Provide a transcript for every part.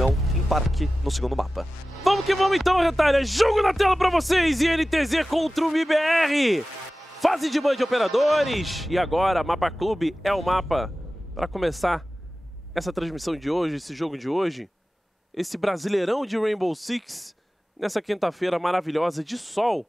não embarque no segundo mapa. Vamos que vamos então, Retalha. Jogo na tela pra vocês. INTZ contra o MIBR. Fase de ban de operadores. E agora, Mapa Clube é o mapa para começar essa transmissão de hoje, esse jogo de hoje. Esse brasileirão de Rainbow Six. Nessa quinta-feira maravilhosa de sol.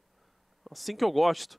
Assim que eu gosto.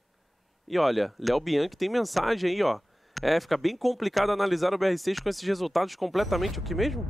E olha, Léo Bianchi tem mensagem aí, ó. É, fica bem complicado analisar o BR6 com esses resultados completamente o que mesmo?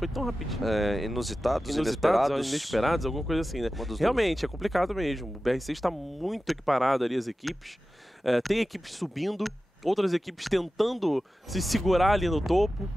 Foi tão rapidinho. É, inusitados, Inusitados, inesperados. inesperados, alguma coisa assim, né? Realmente, é complicado mesmo. O BR6 está muito equiparado ali as equipes. É, tem equipes subindo, outras equipes tentando se segurar ali no topo.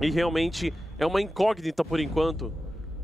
E realmente é uma incógnita por enquanto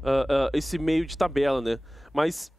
ah, ah, esse meio de tabela, né? Mas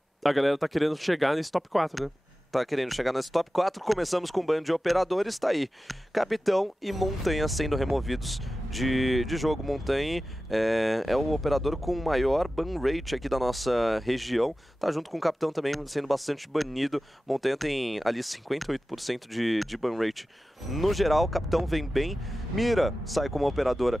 a galera tá querendo chegar nesse top 4, né? tá querendo chegar nesse top 4. Começamos com o bando de operadores, tá aí. Capitão e Montanha sendo removidos de, de jogo. Montanha é, é o operador com maior ban rate aqui da nossa região. Tá junto com o Capitão também sendo bastante banido. Montanha tem ali 58% de, de ban rate. No geral, Capitão vem bem. Mira sai como operadora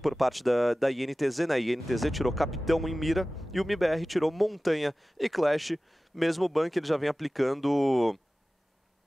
por parte da, da INTZ. Na INTZ tirou Capitão em Mira e o MBR tirou Montanha e Clash mesmo ban que ele já vem aplicando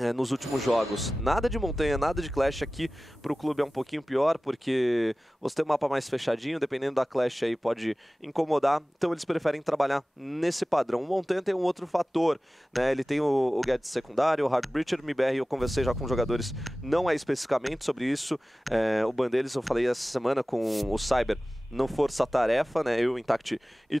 é, nos últimos jogos. Nada de montanha, nada de Clash aqui para o clube é um pouquinho pior, porque você tem um mapa mais fechadinho, dependendo da Clash aí pode incomodar, então eles preferem trabalhar nesse padrão. O montanha tem um outro fator, né? ele tem o, o secundário, o Hard Breacher, MBR, eu conversei já com jogadores, não é especificamente sobre isso, é, o ban deles eu falei essa semana com o Cyber, não Força Tarefa, né? Eu, Intact e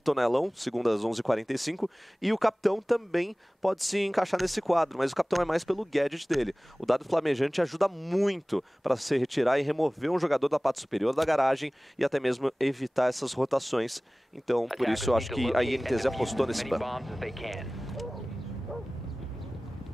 Tonelão, segundo às 11h45. E o Capitão também pode se encaixar nesse quadro, mas o Capitão é mais pelo gadget dele. O dado flamejante ajuda muito para se retirar e remover um jogador da parte superior da garagem e até mesmo evitar essas rotações. Então, por isso eu acho que a INTZ apostou nesse ban.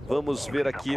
Vamos ver aqui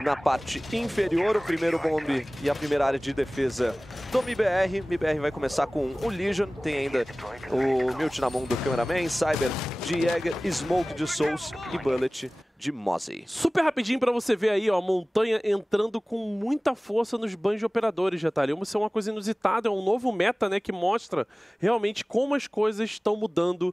na parte inferior o primeiro bombe e a primeira área de defesa do MIBR. MIBR vai começar com o Legion, tem ainda o Milt na mão do cameraman, Cyber Jäger, Smoke de Souls e Bullet de Mozzie. Super rapidinho para você ver aí, ó, a montanha entrando com muita força nos bans de operadores, Detalhe. Isso é uma coisa inusitada, é um novo meta, né, que mostra realmente como as coisas estão mudando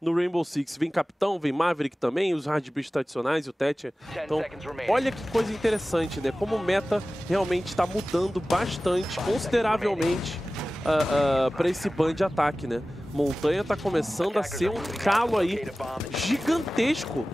no Rainbow Six. Vem Capitão, vem Maverick também, os Hardbeats tradicionais e o Thatcher. Então, olha que coisa interessante, né, como o meta realmente está mudando bastante, consideravelmente, uh, uh, para esse ban de ataque, né. Montanha está começando a ser um calo aí gigantesco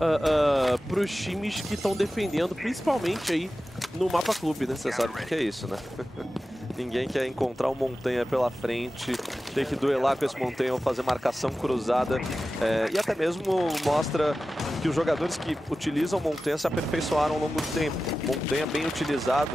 uh, uh, para os times que estão defendendo, principalmente aí no mapa clube, né? Você sabe o que é isso, né? Ninguém quer encontrar um montanha pela frente, ter que duelar com esse montanha ou fazer marcação cruzada. É, e até mesmo mostra que os jogadores que utilizam montanha se aperfeiçoaram ao longo do tempo. Montanha bem utilizado,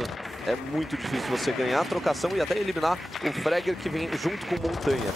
é muito difícil você ganhar a trocação e até eliminar o Fragger que vem junto com montanha.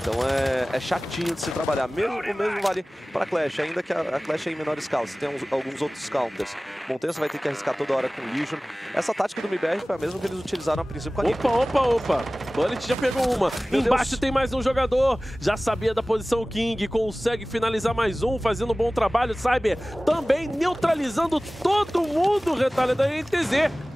Então é, é, chatinho de se trabalhar. Mesmo, o mesmo vale para Clash, ainda que a, a, Clash é em menor escala. Você tem uns, alguns outros counters. Montanha você vai ter que arriscar toda hora com Legion. Essa tática do MBR foi a mesma que eles utilizaram a princípio com a Opa, opa, opa. Bullet já pegou uma. Meu Embaixo Deus. tem mais um jogador. Já sabia da posição King. Consegue finalizar mais um, fazendo um bom trabalho. Cyber também neutralizando todo mundo. Retalha da NTZ.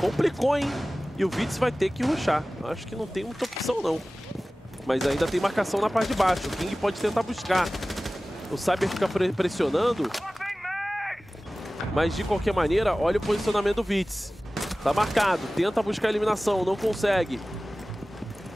Complicou, hein? E o Vitz vai ter que ruxar. Acho que não tem muita opção, não. Mas ainda tem marcação na parte de baixo. O King pode tentar buscar. O Cyber fica pressionando. Mas de qualquer maneira, olha o posicionamento do Vitz. Tá marcado. Tenta buscar a eliminação. Não consegue.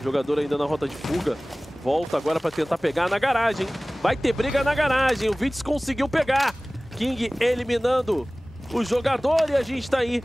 jogador ainda na rota de fuga. Volta agora para tentar pegar na garagem. Vai ter briga na garagem. O Vitz conseguiu pegar. King eliminando o jogador e a gente tá aí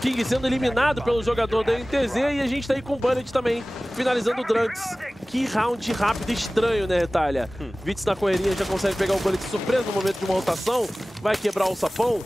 King sendo eliminado pelo jogador da NTZ e a gente tá aí com o Bullet também, finalizando o Drunks. Que round rápido e estranho, né, Retalha? Hum. Vitz na correria já consegue pegar o Bullet surpresa no momento de uma rotação, vai quebrar o sapão.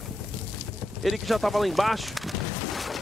Ele que já tava lá embaixo,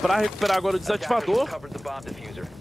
para recuperar agora o desativador.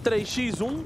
3x1,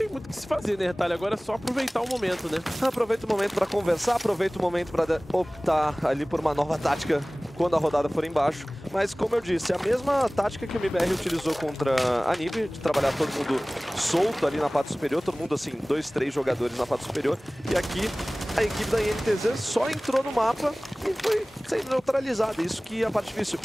tem muito o que se fazer, né, Retalho? Agora é só aproveitar o momento, né? Aproveita o momento para conversar, aproveita o momento para optar ali por uma nova tática quando a rodada for embaixo. Mas, como eu disse, a mesma tática que o MBR utilizou contra a Nib, de trabalhar todo mundo solto ali na parte superior, todo mundo, assim, dois, três jogadores na parte superior. E aqui, a equipe da INTZ só entrou no mapa e foi sendo neutralizada. Isso que é a parte difícil.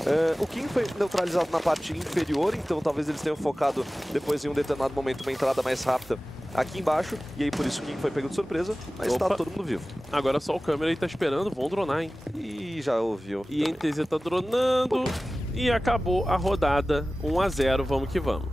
Uh, o Kim foi neutralizado na parte inferior, então talvez eles tenham focado depois em um determinado momento uma entrada mais rápida aqui embaixo. E aí por isso King foi pego de surpresa, mas tá Opa. tá todo mundo vivo. Agora só o câmera aí tá esperando, vão dronar, hein? E já ouviu. E NTZ tá dronando. E acabou a rodada 1 a 0 vamos que vamos.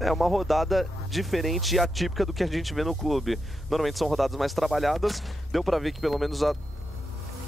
É uma rodada diferente e atípica do que a gente vê no clube. Normalmente são rodadas mais trabalhadas. Deu para ver que pelo menos a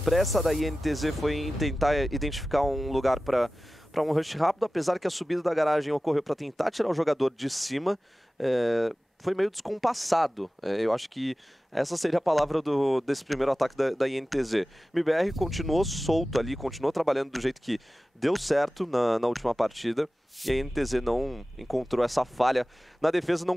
pressa da INTZ foi em tentar identificar um lugar para para um rush rápido, apesar que a subida da garagem ocorreu para tentar tirar o jogador de cima. É, foi meio descompassado. É, eu acho que essa seria a palavra do, desse primeiro ataque da, da INTZ. MBR continuou solto ali, continuou trabalhando do jeito que deu certo na, na última partida. E a INTZ não encontrou essa falha na defesa, não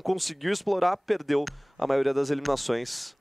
conseguiu explorar, perdeu a maioria das eliminações.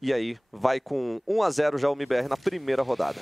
E aí vai com 1 a 0 já o MBR na primeira rodada.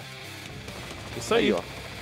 Isso aí, aí ó.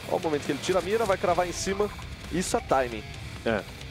Olha o momento que ele tira a mira, vai cravar em cima. Isso é timing. É.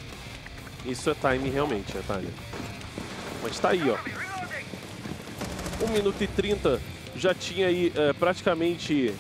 Isso é timing realmente, é timing. Mas tá aí, ó. 1 minuto e 30 já tinha aí é, praticamente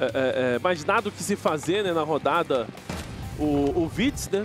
é, é, é, mais nada o que se fazer né, na rodada. O, o Vitz, né?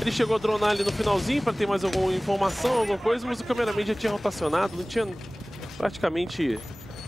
Ele chegou a dronar ali no finalzinho para ter mais alguma informação, alguma coisa, mas o cameraman já tinha rotacionado, não tinha praticamente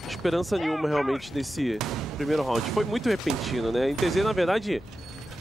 esperança nenhuma realmente nesse primeiro round. Foi muito repentino, né? A NTZ, na verdade,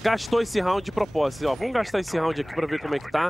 gastou esse round de propósito. Ó, vamos gastar esse round aqui para ver como é que tá.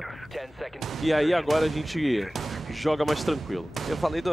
E aí agora a gente joga mais tranquilo. Eu falei do,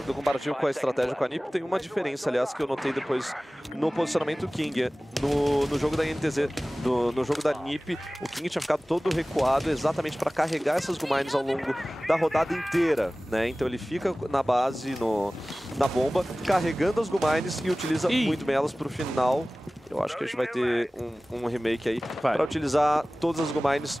do comparativo com a estratégia com a NiP, tem uma diferença, aliás, que eu notei depois no posicionamento King. No, no jogo da INTZ, no, no jogo da NiP, o King tinha ficado todo recuado exatamente para carregar essas Gumines ao longo da rodada inteira, né? Então ele fica na base, no, na bomba, carregando as Gumines e utiliza muito bem elas para o final eu acho que a gente vai ter um, um remake aí para utilizar todas as Gumines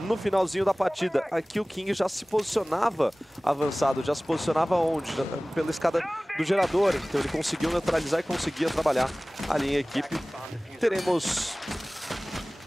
no finalzinho da partida. Aqui o King já se posicionava avançado, já se posicionava onde? Pela escada do gerador. Então ele conseguiu neutralizar e conseguia trabalhar ali em equipe. Teremos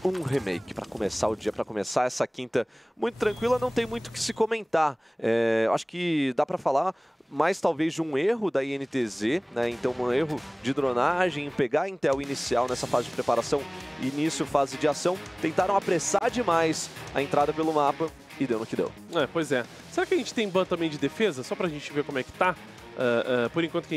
um remake para começar o dia, para começar essa quinta muito tranquila, não tem muito o que se comentar. É, acho que dá para falar mais talvez de um erro da INTZ, né? então um erro de dronagem, em pegar a Intel inicial nessa fase de preparação, início, fase de ação, tentaram apressar demais a entrada pelo mapa e deu no que deu. É, pois é. Será que a gente tem ban também de defesa, só pra gente ver como é que tá? Uh, uh, por enquanto que a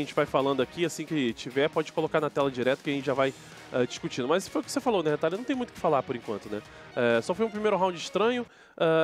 gente vai falando aqui, assim que tiver, pode colocar na tela direto que a gente já vai uh, discutindo. Mas foi o que você falou, né, Retalha? Não tem muito o que falar por enquanto, né? só foi um primeiro round estranho.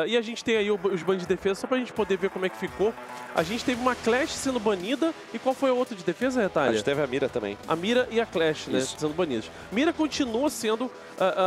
E a gente tem aí os bans de defesa, só pra gente poder ver como é que ficou. A gente teve uma Clash sendo banida. E qual foi a outra de defesa, Retalha? A gente teve a Mira também. A Mira e a Clash, né? Isso. Sendo banidas. Mira continua sendo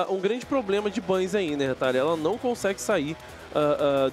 um grande problema de bans aí, né, Retalha? Ela não consegue sair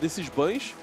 desses bans.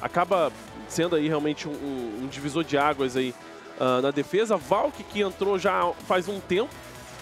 acaba sendo aí realmente um, um divisor de águas aí uh, na defesa. Valk, que entrou já faz um tempo,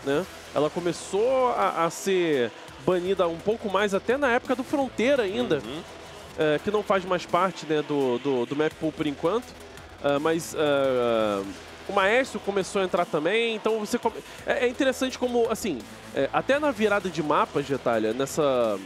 né? Ela começou a, a, ser banida um pouco mais até na época do Fronteira ainda, uhum. uh, que não faz mais parte né, do, do, do map pool por enquanto. Uh, mas uh, o Maestro começou a entrar também, então você come... é, é, interessante como, assim, é, até na virada de mapas, Getalha, nessa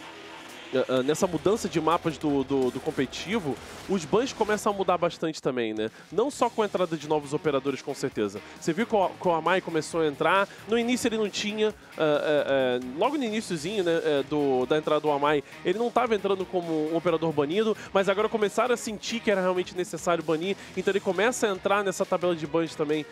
nessa mudança de mapas do, do, do, competitivo, os bans começam a mudar bastante também, né? Não só com a entrada de novos operadores, com certeza. Você viu que o, que o Amai começou a entrar, no início ele não tinha, uh, uh, uh, logo no iníciozinho né, do, da entrada do Amai, ele não estava entrando como um operador banido, mas agora começaram a sentir que era realmente necessário banir, então ele começa a entrar nessa tabela de bans também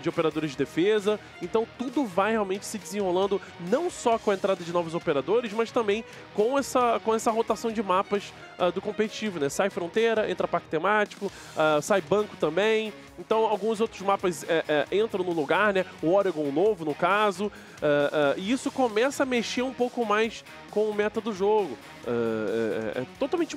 de operadores de defesa, então tudo vai realmente se desenrolando, não só com a entrada de novos operadores, mas também com essa com essa rotação de mapas uh, do competitivo, né? Sai fronteira, entra parque temático, uh, sai banco também. Então, alguns outros mapas é, é, entram no lugar, né? O Oregon novo, no caso. Uh, e isso começa a mexer um pouco mais com o meta do jogo. É, é, totalmente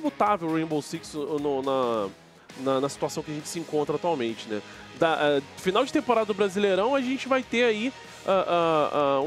mutável o Rainbow Six no, na, na, na, situação que a gente se encontra atualmente, né? Da, final de temporada do Brasileirão, a gente vai ter aí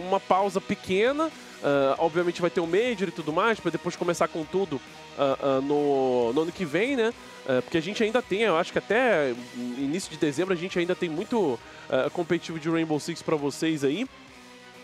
uma pausa pequena, Uh, obviamente vai ter o Major e tudo mais, para depois começar com tudo uh, uh, no, no, ano que vem, né? porque a gente ainda tem, eu acho que até início de dezembro a gente ainda tem muito competitivo de Rainbow Six para vocês aí.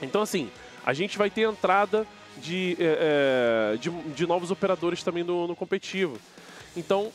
Então, assim, a gente vai ter entrada de, eh, eh, de, de, novos operadores também no, no competitivo. Então,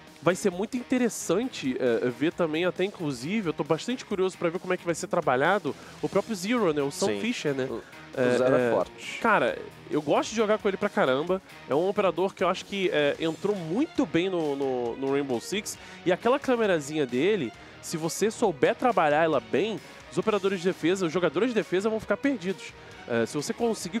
vai ser muito interessante uh, ver também, até inclusive, eu tô bastante curioso para ver como é que vai ser trabalhado o próprio Zero, né? O Sam Sim. Fisher, né? O, é, Zero é, é, forte. Cara, eu gosto de jogar com ele pra caramba. É um operador que eu acho que é, entrou muito bem no, no, no Rainbow Six. E aquela câmerazinha dele, se você souber trabalhar ela bem, os operadores de defesa, os jogadores de defesa vão ficar perdidos. É, se você conseguir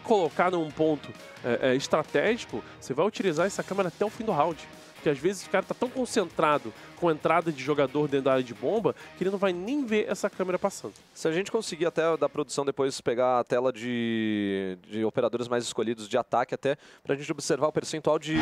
colocar num ponto é, é, estratégico, você vai utilizar essa câmera até o fim do round. Porque às vezes o cara tá tão concentrado com entrada de jogador dentro da área de bomba que ele não vai nem ver essa câmera passando. Se a gente conseguir até da produção depois pegar a tela de, de operadores mais escolhidos de ataque até, pra gente observar o percentual de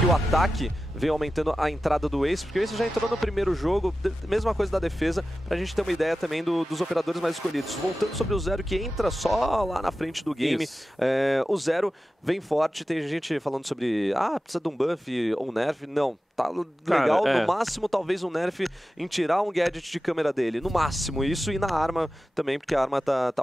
que o ataque vem aumentando a entrada do Ace, porque o Ace já entrou no primeiro jogo, mesma coisa da defesa, pra gente ter uma ideia também do, dos operadores mais escolhidos. Voltando sobre o Zero, que entra só lá na frente do game, é, o Zero vem forte, tem gente falando sobre, ah, precisa de um buff ou nerf, não, tá legal, Cara, é. no máximo talvez um nerf em tirar um gadget de câmera dele, no máximo isso e na arma também, porque a arma tá, tá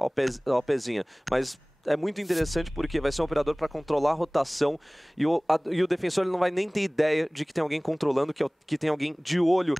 ao pezinha, mas é muito interessante porque vai ser um operador para controlar a rotação e o, a, e o defensor ele não vai nem ter ideia de que tem alguém controlando, que, é que tem alguém de olho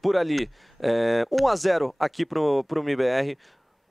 por ali. É, 1 a 0 aqui pro, pro MBR.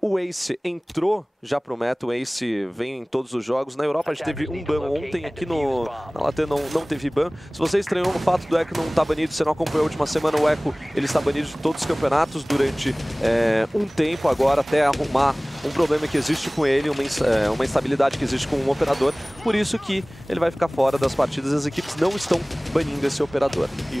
O Ace entrou já pro meta, o Ace vem em todos os jogos. Na Europa a gente teve um ban ontem, aqui no, na Latam não, não teve ban. Se você estranhou no fato do Echo não estar tá banido, você não acompanhou a última semana, o Echo ele está banido de todos os campeonatos durante é, um tempo agora, até arrumar um problema que existe com ele, uma, é, uma instabilidade que existe com um operador. Por isso que ele vai ficar fora das partidas, as equipes não estão banindo esse operador. Isso,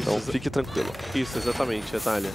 então fique tranquilo. Isso, exatamente, Natália.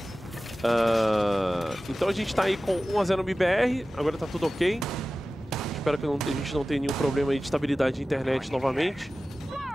Uh, então a gente está aí com 1x0 no BBR, agora está tudo ok. Espero que não, a gente não tenha nenhum problema de estabilidade de internet novamente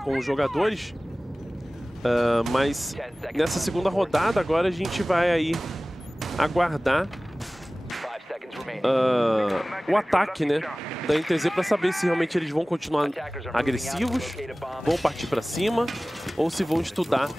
com os jogadores. Uh, mas nessa segunda rodada agora a gente vai aí aguardar uh, o ataque né, da NTZ para saber se realmente eles vão continuar agressivos, vão partir para cima ou se vão estudar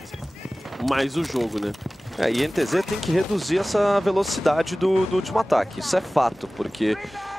mais o jogo, né? É, e NTZ tem que reduzir essa velocidade do, do último ataque, isso é fato, porque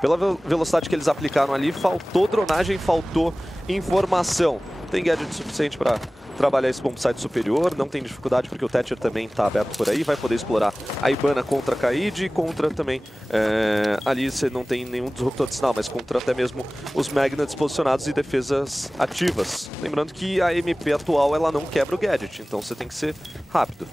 pela velocidade que eles aplicaram ali, faltou dronagem, faltou informação. Tem gadget suficiente para trabalhar esse bomb site superior, não tem dificuldade porque o Thatcher também está aberto por aí, vai poder explorar a Ibana contra a Kaid e contra também, é, ali você não tem nenhum disruptor de sinal, mas contra até mesmo os Magnets posicionados e defesas ativas. Lembrando que a MP atual ela não quebra o gadget, então você tem que ser rápido,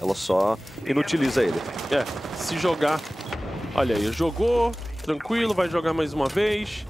ela só inutiliza ele. É, se jogar, olha aí, jogou, tranquilo, vai jogar mais uma vez.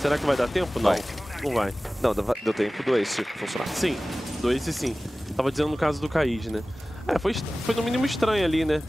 Será que vai dar tempo? Não. Vai. Não vai. Não, deu tempo do Ace funcionar. Sim, do Ace sim. Tava dizendo no caso do Kaid, né? É, foi, foi no mínimo estranho ali, né?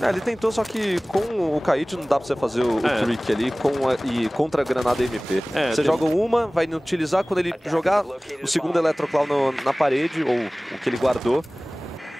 É, ele tentou, só que com o Kaid não dá pra você fazer o, é. o trick ali com a, e contra a granada MP. É, você tem... joga uma, vai utilizar, quando ele jogar o segundo Electroclaw no, na parede, ou o que ele guardou,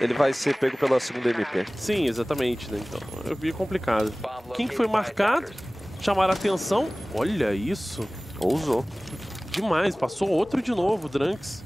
ele vai ser pego pela segunda MP. Sim, exatamente, né? Então, eu vi complicado. Quem que foi marcado? Chamar a atenção. Olha isso. Ousou demais. Passou outro de novo, Drunks.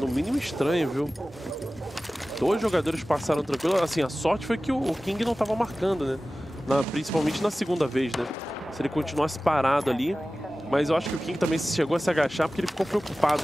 No mínimo estranho, viu? Dois jogadores passaram tranquilo. Assim, a sorte foi que o King não estava marcando, né? Na, principalmente na segunda vez, né? Se ele continuasse parado ali. Mas eu acho que o King também chegou a se agachar porque ele ficou preocupado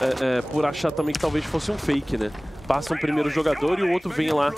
é, é, por achar também que talvez fosse um fake, né? Passa um primeiro jogador e o outro vem lá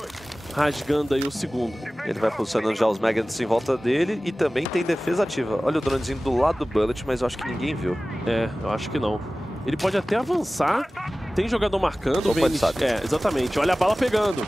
rasgando aí o segundo. Ele vai posicionando já os Magnets em volta dele e também tem defesa ativa. Olha o dronezinho do lado do Bullet, mas eu acho que ninguém viu. É, eu acho que não. Ele pode até avançar. Tem jogador marcando. Vem... É, exatamente. Olha a bala pegando.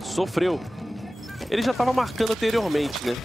Sofreu. Ele já estava marcando anteriormente, né?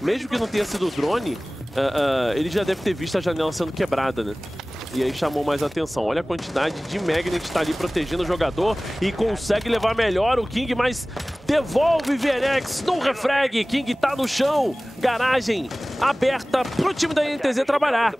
Mesmo que não tenha sido o drone, uh, uh, ele já deve ter visto a janela sendo quebrada, né? E aí chamou mais atenção. Olha a quantidade de Magnet que está ali protegendo o jogador e consegue levar melhor o King, mas devolve Verex no refrag. King está no chão. Garagem aberta para o time da NTZ trabalhar.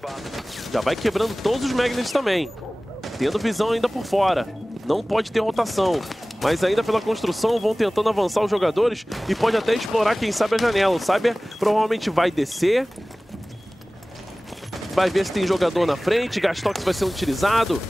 Já vai quebrando todos os Magnets também. Tendo visão ainda por fora. Não pode ter rotação. Mas ainda pela construção vão tentando avançar os jogadores e pode até explorar, quem sabe, a janela. O Cyber provavelmente vai descer, Vai ver se tem jogador na frente. Gastox vai ser utilizado.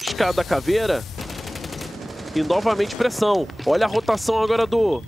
Escada da caveira. E novamente pressão. Olha a rotação agora do...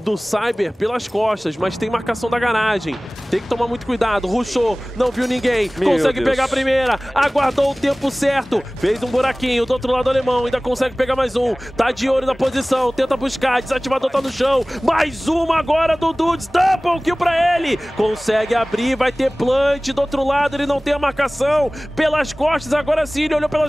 Do Cyber pelas costas, mas tem marcação da garagem. Tem que tomar muito cuidado. Ruxou, não viu ninguém. Meu consegue Deus. pegar a primeira. Aguardou o tempo certo. Fez um buraquinho do outro lado do alemão. Ainda consegue pegar mais um. Tá de olho na posição. Tenta buscar. Desativador tá no chão. Mais uma agora do Dudes. Double kill pra ele. Consegue abrir. Vai ter plant do outro lado. Ele não tem a marcação. Pelas costas. Agora sim ele olhou pela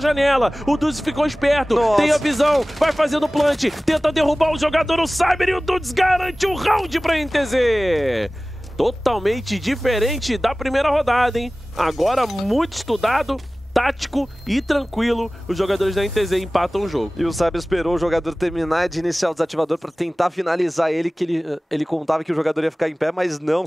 janela. O Dudes ficou esperto. Nossa. Tem a visão. Vai fazendo plant. Tenta derrubar o jogador. O Cyber e o Dudes garante o round pra NTZ totalmente diferente da primeira rodada, hein? Agora muito estudado, tático e tranquilo, os jogadores da NTZ empatam o jogo. E o Cyber esperou o jogador terminar de iniciar o desativador para tentar finalizar ele, que ele, ele contava que o jogador ia ficar em pé, mas não,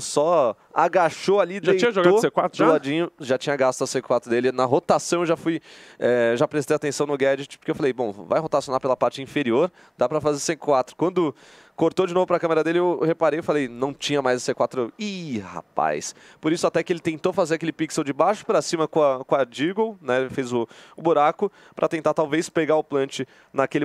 só agachou ali, Já tinha jogado C4 já? Ladinho, já tinha gasto a C4 dele. Na rotação eu já fui, é, já prestei atenção no gadget, porque eu falei, bom, vai rotacionar pela parte inferior, dá para fazer C4. Quando cortou de novo para a câmera dele, eu reparei, falei, não tinha mais o C4. Ih, rapaz. Por isso até que ele tentou fazer aquele pixel de baixo para cima com a, com a Deagle, né? Ele fez o, o buraco para tentar talvez pegar o plant naquele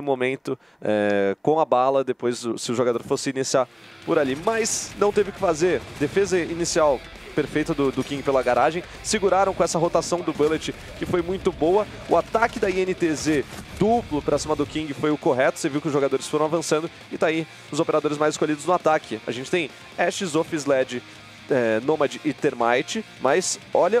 momento é, com a bala, depois se o jogador fosse iniciar por ali. Mas não teve o que fazer. Defesa inicial perfeita do, do, King pela garagem. Seguraram com essa rotação do Bullet, que foi muito boa. O ataque da INTZ duplo para cima do King foi o correto. Você viu que os jogadores foram avançando. E tá aí os operadores mais escolhidos no ataque. A gente tem Ashes, Off, Sled, é, Nomad e Termite. Mas olha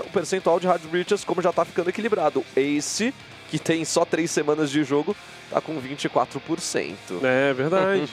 o percentual de Hard Breaches como já tá ficando equilibrado. Ace, que tem só três semanas de jogo, tá com 24%. É verdade.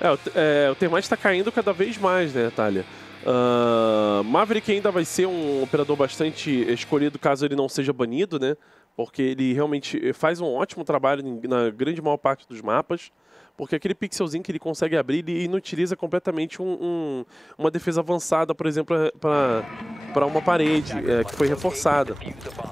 é, o, é, o Termite tá caindo cada vez mais, né, Thalia? Uh, Maverick ainda vai ser um operador bastante escolhido caso ele não seja banido, né? Porque ele realmente faz um ótimo trabalho na grande maior parte dos mapas. Porque aquele pixelzinho que ele consegue abrir, ele inutiliza completamente um, um, uma defesa avançada, por exemplo, para uma parede é, que foi reforçada.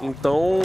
Então,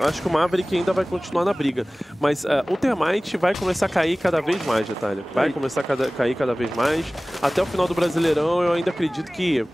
acho que o Maverick ainda vai continuar na briga. Mas uh, o Termite vai começar a cair cada vez mais, Natália. Vai começar a cada, cair cada vez mais. Até o final do Brasileirão, eu ainda acredito que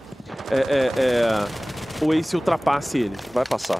é, é, é, o Ace ultrapasse ele. Vai passar.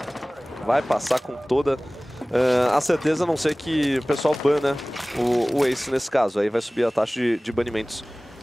Vai passar com toda uh, a certeza, a não ser que o pessoal bana o, o Ace nesse caso. Aí vai subir a taxa de, de banimentos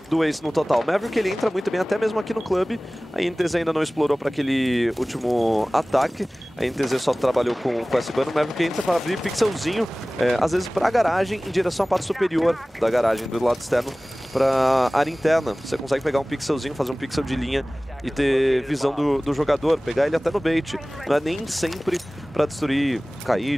do Ace no total. Maverick ele entra muito bem, até mesmo aqui no clube. A INTZ ainda não explorou para aquele último ataque. A INTZ só trabalhou com, com esse bano. O Maverick entra para abrir pixelzinho, é, às vezes para a garagem, em direção à parte superior da garagem, do lado externo, para área interna. Você consegue pegar um pixelzinho, fazer um pixel de linha e ter visão do, do jogador, pegar ele até no bait. Não é nem sempre para destruir, cair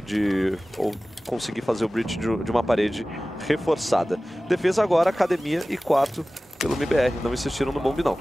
de, ou conseguir fazer o breach de, uma parede reforçada. Defesa agora, academia e 4 pelo MBR. Não insistiram no bomb, não.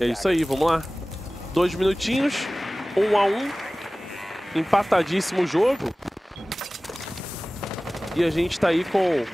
É isso aí, vamos lá. Dois minutinhos, um a um. Empatadíssimo o jogo. E a gente está aí com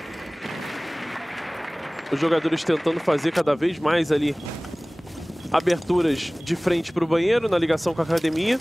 os jogadores tentando fazer cada vez mais ali aberturas de frente para o banheiro na ligação com a academia.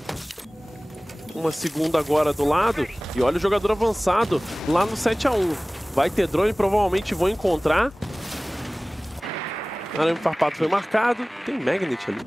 Uma segunda agora do lado. E olha o jogador avançado lá no 7 a 1 Vai ter drone, provavelmente vão encontrar. Arame farpado foi marcado. Tem Magnet ali.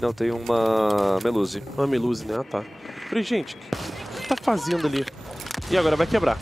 Não, tem uma Melusi. Uma Melusi, né? Ah, tá. Falei, gente, o que tá fazendo ali? E agora vai quebrar.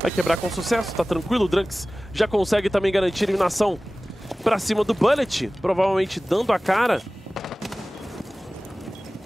Vai quebrar com sucesso, tá tranquilo. O Drunks já consegue também garantir eliminação pra cima do Bullet. Provavelmente dando a cara.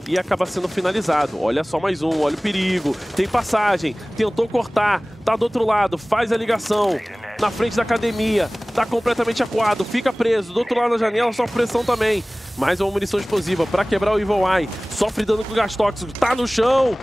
E acaba sendo finalizado. Olha só mais um, olha o perigo. Tem passagem, tentou cortar, tá do outro lado, faz a ligação na frente da academia. Tá completamente acuado, fica preso. Do outro lado da janela, sofre pressão também. Mais uma munição explosiva para quebrar o Evil Eye. Sofre dano com o gás tóxico, tá no chão.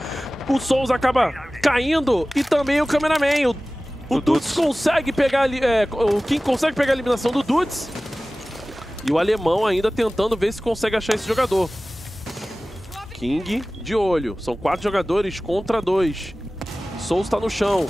O Souls acaba caindo e também o cameraman. O, o, o Dudes consegue pegar... É, o King consegue pegar a eliminação do Dudes. E o alemão ainda tentando ver se consegue achar esse jogador. King de olho. São quatro jogadores contra dois. Souls está no chão.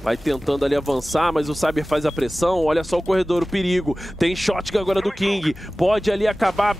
Vai tentando ali avançar, mas o Cyber faz a pressão. Olha só o corredor, o perigo. Tem shotgun agora do King. Pode ali acabar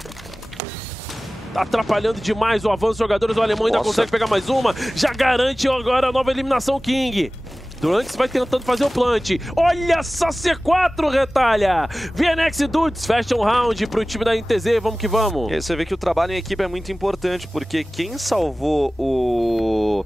atrapalhando demais o avanço dos jogadores. O alemão ainda Nossa. consegue pegar mais uma. Já garante agora a nova eliminação King. Durantes vai tentando fazer o plant. Olha só C4, retalha! VNX Dudes fecha um round pro time da NTZ. Vamos que vamos. E aí você vê que o trabalho em equipe é muito importante, porque quem salvou o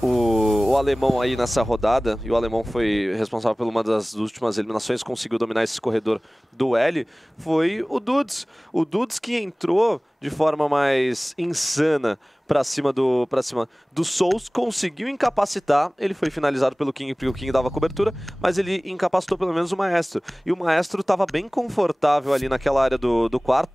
o, o alemão aí nessa rodada, e o alemão foi responsável por uma das últimas eliminações, conseguiu dominar esse corredor do L, foi o Dudes. O Dudes que entrou de forma mais insana para cima do para cima do Souls, conseguiu incapacitar, ele foi finalizado pelo King, porque o King dava cobertura, mas ele incapacitou pelo menos o Maestro. E o Maestro estava bem confortável ali naquela área do, do quarto,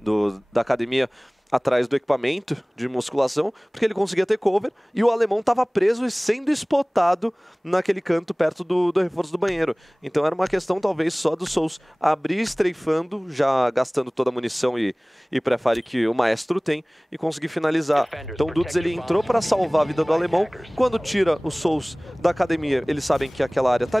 do, da academia, atrás do equipamento de musculação, porque ele conseguia ter cover, e o alemão estava preso e sendo spotado naquele canto perto do, do, reforço do banheiro. Então era uma questão talvez só do Souls abrir estreifando, já gastando toda a munição e, e prefire que o maestro tem, e conseguir finalizar. Então o Dudes ele entrou para salvar a vida do alemão, quando tira o Souls da academia, eles sabem que aquela área está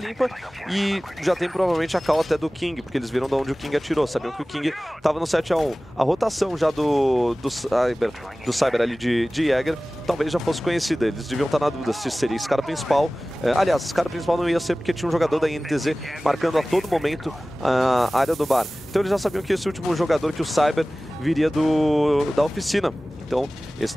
limpa, e já tem provavelmente a call até do King, porque eles viram de onde o King atirou, sabiam que o King estava no 7 a 1 A rotação já do, do Cyber, do Cyber ali de, de Jäger, talvez já fosse conhecida. Eles deviam estar na dúvida se seria esse cara principal. É, aliás, esse cara principal não ia ser porque tinha um jogador da INTZ marcando a todo momento a área do bar. Então eles já sabiam que esse último jogador, que o Cyber, viria do, da oficina. Então esse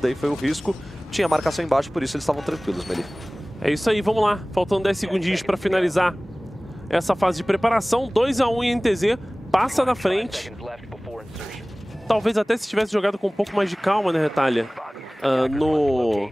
daí foi o risco. Tinha marcação embaixo, por isso eles estavam tranquilos, Meli. É isso aí, vamos lá. Faltando 10 segundinhos para finalizar essa fase de preparação. 2 a 1 em NTZ, passa na frente talvez até se tivesse jogado com um pouco mais de calma, né, Retalha? Uh, no, uh,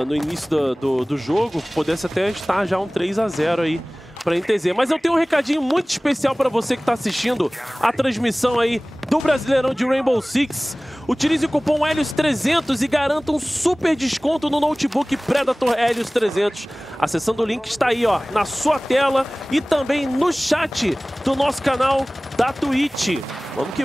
uh, no início do, do, do, jogo, pudesse até estar já um 3 a 0 aí para NTZ. Mas eu tenho um recadinho muito especial para você que está assistindo a transmissão aí do Brasileirão de Rainbow Six. Utilize o cupom Helios300 e garanta um super desconto no notebook Predator Helios 300. Acessando o link está aí ó, na sua tela e também no chat do nosso canal da Twitch. Vamos que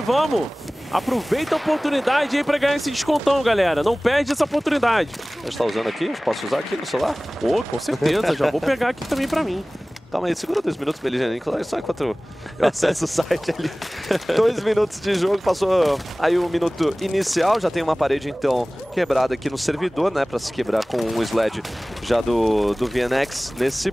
vamos! Aproveita a oportunidade aí para ganhar esse descontão, galera. Não perde essa oportunidade. A gente tá usando aqui? Posso usar aqui no celular? Pô, com certeza. Já vou pegar aqui também para mim. Calma aí, segura dois minutos pra ele, só enquanto eu acesso o site ali. dois minutos de jogo, passou aí o minuto inicial, já tem uma parede então quebrada aqui no servidor, né, pra se quebrar com o sled já do, do VNX nesse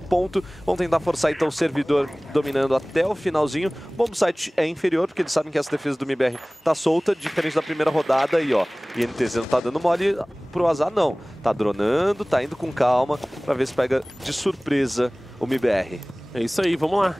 ponto. Vamos tentar forçar então o servidor dominando até o finalzinho. Bom, o site é inferior, porque eles sabem que essa defesa do MBR tá solta, diferente da primeira rodada e ó, INTZ não tá dando mole pro azar não. Tá dronando, tá indo com calma pra ver se pega de surpresa o MIBR. É isso aí, vamos lá.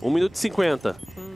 1 minuto e 50. Hum,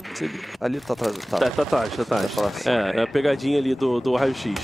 ali tá atrás. Tá, tá, tá atrás, tá atrás. Assim. É, é a pegadinha ali do, do raio-x.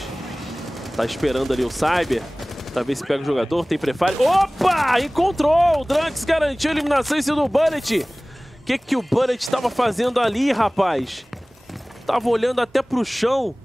Tá esperando ali o Cyber. Se pega o jogador, tem prefire. Opa! Encontrou! O Drunks garantiu a eliminação em cima do Bullet. O que, que o Bullet estava fazendo ali, rapaz? Tava olhando até pro chão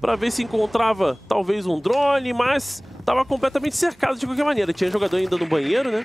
para ver se encontrava talvez um drone, mas estava completamente cercado de qualquer maneira. Tinha jogador ainda no banheiro, né?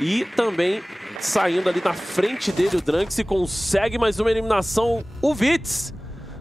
E também saindo ali na frente dele o Drunks e consegue mais uma eliminação. O Vitz.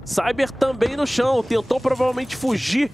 Cyber também no chão, tentou provavelmente fugir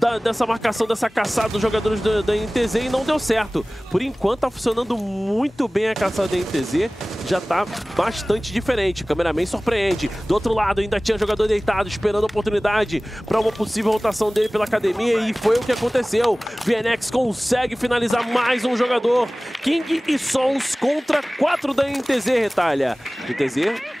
da, dessa marcação, dessa caçada dos jogadores da, da NTZ e não deu certo. Por enquanto tá funcionando muito bem a caçada da NTZ, já tá bastante diferente. Cameraman surpreende. Do outro lado ainda tinha jogador deitado, esperando a oportunidade para uma possível rotação dele pela academia e foi o que aconteceu. VNX consegue finalizar mais um jogador. King e Sons contra quatro da NTZ, retalha. NTZ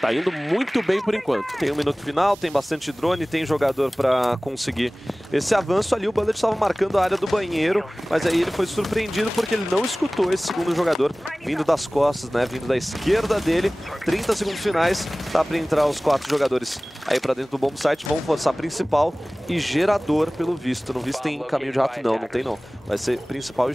tá indo muito bem por enquanto. Tem um minuto final, tem bastante drone, tem jogador para conseguir esse avanço ali, o Bullet estava marcando a área do banheiro, mas aí ele foi surpreendido porque ele não escutou esse segundo jogador vindo das costas, né? Vindo da esquerda dele. 30 segundos finais, tá para entrar os quatro jogadores aí para dentro do bomb site. Vão forçar principal e gerador pelo visto. Não visto tem caminho de rato não, não tem não. Vai ser principal e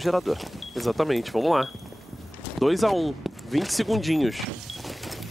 gerador. Exatamente, vamos lá. 2 a 1 um, 20 segundinhos.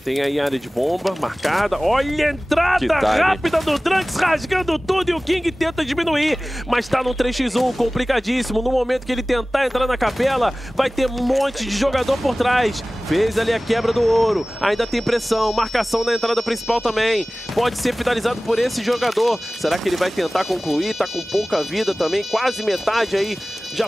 Tem aí área de bomba marcada. Olha a entrada rápida do Trunks rasgando tudo e o King tenta diminuir. Mas tá no 3x1, complicadíssimo. No momento que ele tentar entrar na capela, vai ter um monte de jogador por trás. Fez ali a quebra do ouro. Ainda tem pressão, marcação na entrada principal também. Pode ser finalizado por esse jogador. Será que ele vai tentar concluir? Tá com pouca vida também, quase metade aí já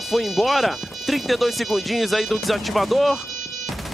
foi embora. 32 segundinhos aí do desativador.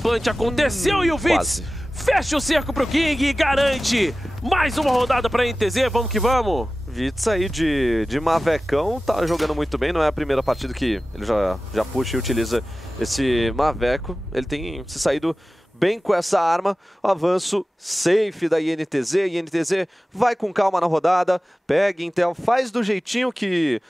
Plant aconteceu hum, e o Vitz fecha o cerco pro King e garante mais uma rodada pra NTZ. Vamos que vamos! Vitz aí de, de Mavecão tá jogando muito bem, não é a primeira partida que ele já, já puxa e utiliza esse Maveco. Ele tem se saído bem com essa arma. O avanço safe da INTZ. INTZ vai com calma na rodada, pega Intel, faz do jeitinho que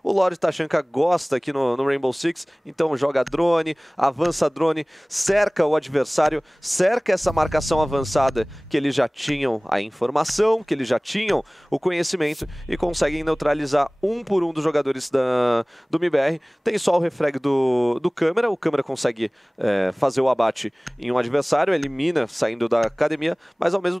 o Lord Tachanka gosta aqui no, no, Rainbow Six. Então joga drone, avança drone, cerca o adversário, cerca essa marcação avançada que eles já tinham a informação, que eles já tinham o conhecimento e conseguem neutralizar um por um dos jogadores da, do MIBR. Tem só o refrag do, do câmera, o câmera consegue é, fazer o abate em um adversário, elimina saindo da academia, mas ao mesmo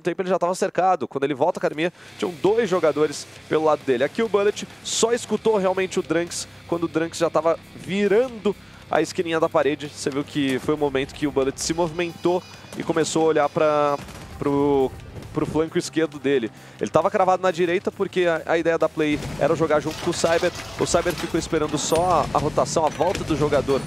tempo ele já estava cercado. Quando ele volta à academia, tinham dois jogadores pelo lado dele. Aqui o Bullet só escutou realmente o Drunks quando o Drunks já estava virando a esquininha da parede. Você viu que foi o momento que o Bullet se movimentou e começou a olhar para pro, pro flanco esquerdo dele. Ele estava cravado na direita porque a, a, ideia da play era jogar junto com o Cyber. O Cyber ficou esperando só a, a rotação, a volta do jogador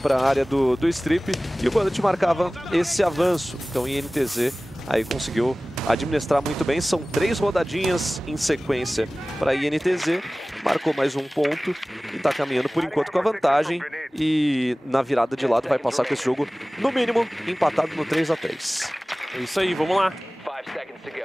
para a área do, do strip e o Bullet marcava esse avanço. Então, INTZ aí conseguiu administrar muito bem. São três rodadinhas em sequência para a INTZ. Marcou mais um ponto e está caminhando por enquanto com a vantagem. E na virada de lado vai passar com esse jogo, no mínimo, empatado no 3 a 3 É isso aí, vamos lá.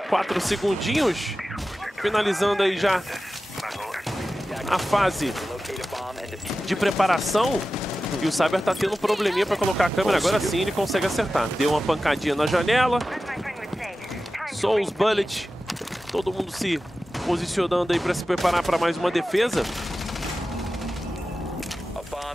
Quatro segundinhos. Finalizando aí já a fase de preparação. E o Cyber tá tendo um probleminha para colocar a câmera. Agora sim ele consegue acertar. Deu uma pancadinha na janela. Souls, Bullet, todo mundo se posicionando aí para se preparar para mais uma defesa.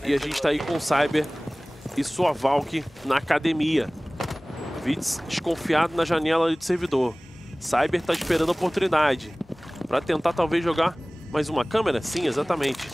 E a gente está aí com o Cyber e sua Valk na academia. Vitz desconfiado na janela de servidor. Cyber está esperando a oportunidade para tentar talvez jogar mais uma câmera. Sim, exatamente.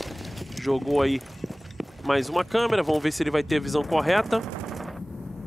Jogou aí mais uma câmera. Vamos ver se ele vai ter a visão correta.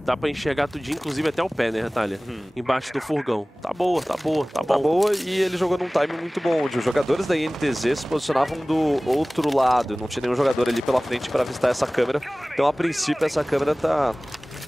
Dá pra enxergar tudinho, inclusive até o pé, né, Natália? Hum. Embaixo do furgão. Tá boa, tá boa, tá, bom. Tá boa e ele jogou num time muito bom, onde os jogadores da INTZ se posicionavam do outro lado. Não tinha nenhum jogador ali pela frente para avistar essa câmera. Então, a princípio, essa câmera tá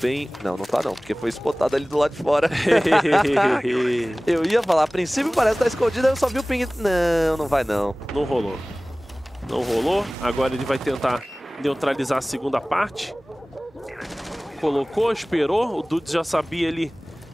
bem... Não, não tá não, porque foi spotada ali do lado de fora. eu ia falar, a princípio parece estar tá escondida, eu só vi o ping... Não, não vai não. Não rolou. Não rolou. Agora ele vai tentar neutralizar a segunda parte colocou, esperou, o Dudes já sabia ali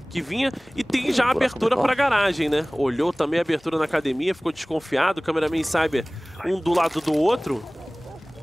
que vinha e tem já a abertura para garagem, né? Olhou também a abertura na academia, ficou desconfiado, o cameraman Cyber um do lado do outro,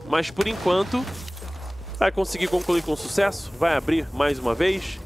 mas por enquanto vai conseguir concluir com sucesso, vai abrir mais uma vez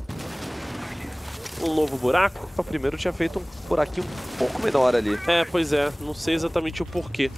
um novo buraco. O primeiro tinha feito um buraquinho um pouco menor ali. É, pois é, não sei exatamente o porquê.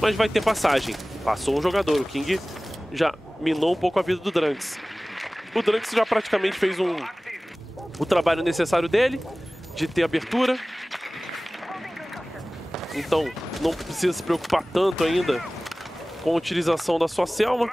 Mas vai ter passagem. Passou um jogador, o King já minou um pouco a vida do Drunks. O Drunks já praticamente fez um, o trabalho necessário dele, de ter abertura. Então, não precisa se preocupar tanto ainda com a utilização da sua Selma.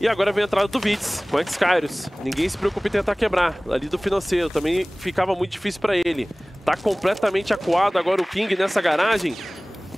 E agora vem a entrada do Vitz, com X-Kairos. Ninguém se preocupe em tentar quebrar. Ali do financeiro, também ficava muito difícil para ele. Tá completamente acuado agora o King nessa garagem,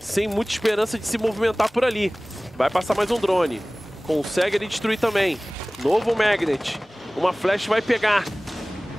sem muita esperança de se movimentar por ali. Vai passar mais um drone. Consegue ele destruir também. Novo Magnet. Uma flash vai pegar.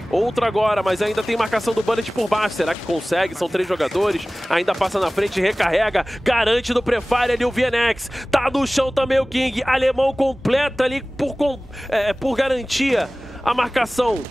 Outra agora, mas ainda tem marcação do Bullet por baixo. Será que consegue? São três jogadores. Ainda passa na frente, recarrega. Garante do Prefire ali o VNX. Tá no chão também o King. Alemão completa ali por, é, por garantia a marcação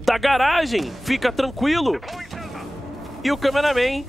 da garagem. Fica tranquilo. E o cameraman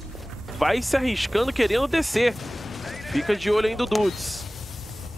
vai se arriscando, querendo descer. Fica de olho ainda o Dudes.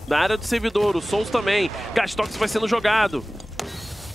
Na área do servidor, o Souls também. Gastox vai sendo jogado.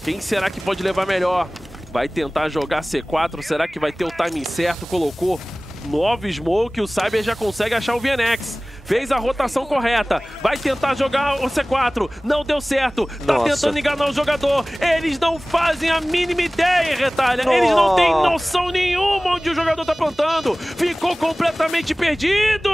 Quem será que pode levar melhor? Vai tentar jogar C4, será que vai ter o timing certo? Colocou 9 Smoke, o Cyber já consegue achar o VNX. Fez a rotação correta. Vai tentar jogar o C4. Não deu certo. Tá Nossa. tentando enganar o jogador. Eles não fazem a mínima ideia, Retalha. Nossa. Eles não têm noção nenhuma onde o jogador tá plantando. Ficou completamente perdido.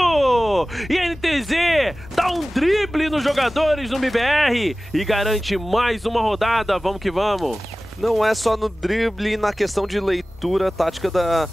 E a NTZ dá um drible nos jogadores no MBR e garante mais uma rodada. Vamos que vamos. Não é só no drible, na questão de leitura tática da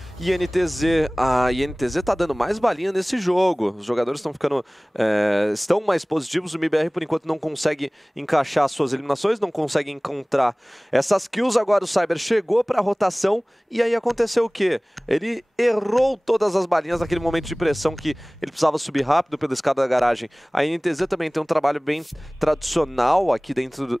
INTZ, a INTZ tá dando mais balinha nesse jogo. Os jogadores estão ficando é, estão mais positivos. O MBR por enquanto não consegue encaixar suas eliminações, não consegue encontrar essas kills. Agora o Cyber chegou para a rotação e aí aconteceu o quê? Ele errou todas as balinhas naquele momento de pressão que ele precisava subir rápido pela escada da garagem. A INTZ também tem um trabalho bem tradicional aqui dentro,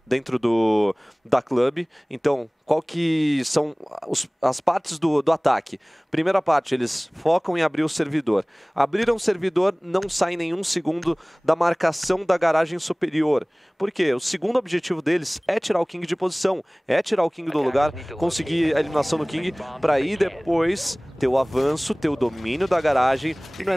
dentro do da clube. Então qual que são os, as partes do, do ataque. Primeira parte, eles focam em abrir o servidor. Abriram o servidor, não sai nenhum segundo da marcação da garagem superior. Por quê? O segundo objetivo deles é tirar o King de posição, é tirar o King do lugar, conseguir a eliminação do King, para ir depois ter o avanço, ter o domínio da garagem. E, não é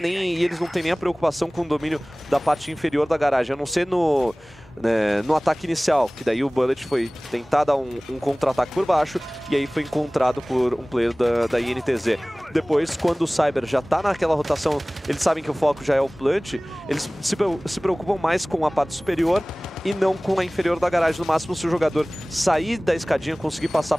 nem, e eles não têm nem a preocupação com o domínio da parte inferior da garagem, a não ser no né, no ataque inicial, que daí o Bullet foi tentar dar um, um contra-ataque por baixo e aí foi encontrado por um player da, da INTZ. Depois, quando o Cyber já está naquela rotação, eles sabem que o foco já é o plant, eles se, se preocupam mais com a parte superior e não com a inferior da garagem. No máximo, se o jogador sair da escadinha, conseguir passar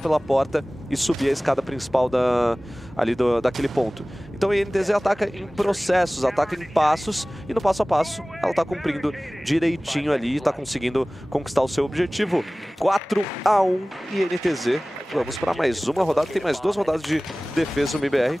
pela porta e subir a escada principal da, ali do, daquele ponto. Então a INTZ ataca em processos, ataca em passos e no passo a passo ela está cumprindo direitinho ali e está conseguindo conquistar o seu objetivo. 4 a 1 INTZ. Vamos para mais uma rodada, tem mais duas rodadas de defesa no MBR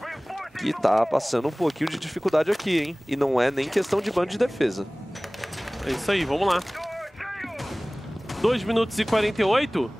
que está passando um pouquinho de dificuldade aqui, hein? E não é nem questão de bando de defesa. É isso aí, vamos lá. 2 minutos e 48.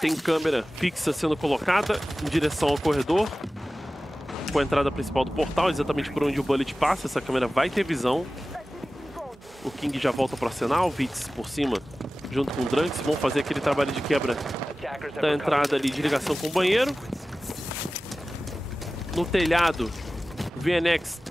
Tem câmera fixa sendo colocada em direção ao corredor. Com a entrada principal do portal, exatamente por onde o Bullet passa. Essa câmera vai ter visão. O King já volta para o arsenal. Vitz por cima, junto com o Drunks. Vão fazer aquele trabalho de quebra da entrada ali de ligação com o banheiro. No telhado, o VNX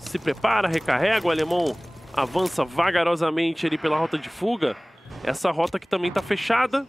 se prepara, recarrega. O alemão avança vagarosamente ali pela rota de fuga. Essa rota que também está fechada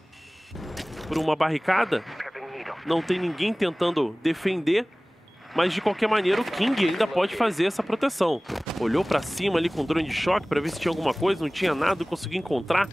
por uma barricada. Não tem ninguém tentando defender. Mas de qualquer maneira o King ainda pode fazer essa proteção. Olhou para cima ali com drone de choque para ver se tinha alguma coisa. Não tinha nada, conseguiu encontrar.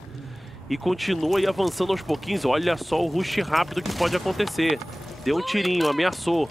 E continua aí avançando aos pouquinhos. Olha só o rush rápido que pode acontecer. Deu um tirinho, ameaçou.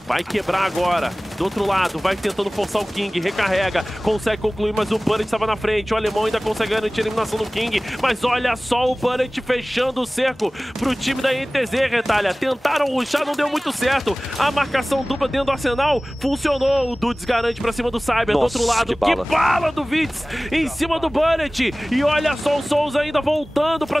Vai quebrar agora. Do outro lado, vai tentando forçar o King, recarrega, consegue concluir, mas o Bullet estava na frente. O alemão ainda consegue garantir a eliminação do King. Mas olha só o Bullet fechando o cerco para o time da NTZ, Retalha. Tentaram ruxar, não deu muito certo. A marcação dupla dentro do arsenal funcionou. O Dudes garante para cima do Cyber. Nossa, do outro lado, que bala, que bala do Vitz em cima do Bullet. E olha só o Souza ainda voltando para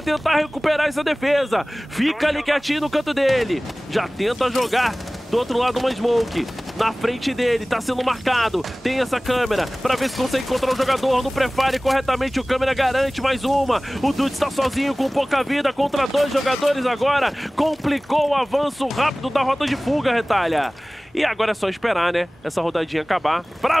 tentar recuperar essa defesa. Fica ali quietinho no canto dele. Já tenta jogar do outro lado, uma Smoke. Na frente dele, tá sendo marcado. Tem essa câmera para ver se consegue encontrar o jogador no prefire corretamente. O câmera garante mais uma. O Dude está sozinho com pouca vida contra dois jogadores agora. Complicou o avanço rápido da rota de fuga, Retalha. E agora é só esperar, né? Essa rodadinha acabar para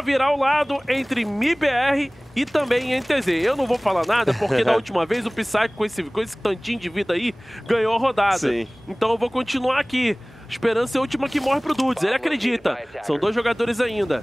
virar o lado entre MIBR e também NTZ. Eu não vou falar nada porque na última vez o Psyche com esse, com esse tantinho de vida aí ganhou a rodada. Sim. Então eu vou continuar aqui. Esperança é a última que morre pro Dudes. Ele acredita. São dois jogadores ainda.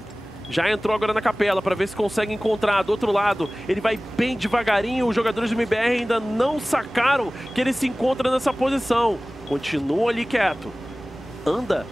Já entrou agora na capela para ver se consegue encontrar do outro lado. Ele vai bem devagarinho. Os jogadores do MBR ainda não sacaram que ele se encontra nessa posição. Continua ali quieto. Anda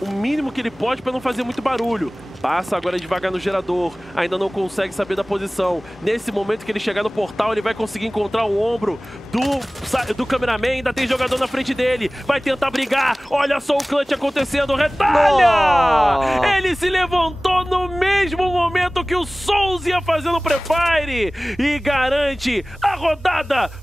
o mínimo que ele pode para não fazer muito barulho. Passa agora devagar no gerador, ainda não consegue saber da posição. Nesse momento que ele chegar no portal, ele vai conseguir encontrar o ombro do, do cameraman. Ainda tem jogador na frente dele, vai tentar brigar. Olha só o clutch acontecendo, retalha! Ele se levantou no mesmo momento que o Souls ia fazendo prefire e garante a rodada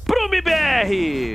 pro MBR.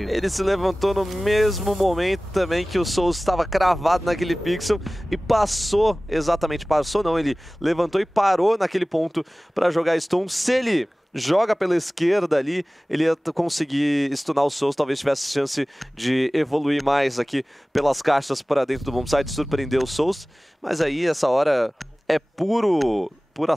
Ele se levantou no mesmo momento também que o Souls estava cravado naquele pixel e passou, exatamente, passou não, ele levantou e parou naquele ponto para jogar stun. Se ele joga pela esquerda ali, ele ia conseguir stunar o Souls, talvez tivesse chance de evoluir mais aqui pelas caixas para dentro do bombsite, surpreender o Souls, mas aí essa hora é puro pura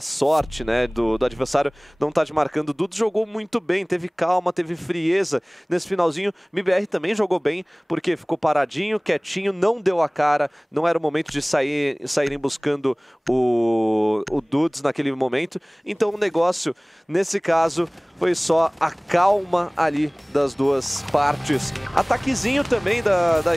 sorte né, do, do adversário não estar tá marcando. Dudu jogou muito bem, teve calma, teve frieza nesse finalzinho. MBR também jogou bem, porque ficou paradinho, quietinho, não deu a cara, não era o momento de sair, saírem buscando o, o Dudes naquele momento. Então o negócio, nesse caso, foi só a calma ali das duas partes. Ataquezinho também da, da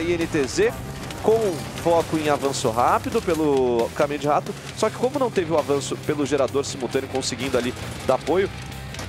INTZ, com foco em avanço rápido pelo caminho de rato, só que como não teve o avanço pelo gerador simultâneo conseguindo ali dar apoio,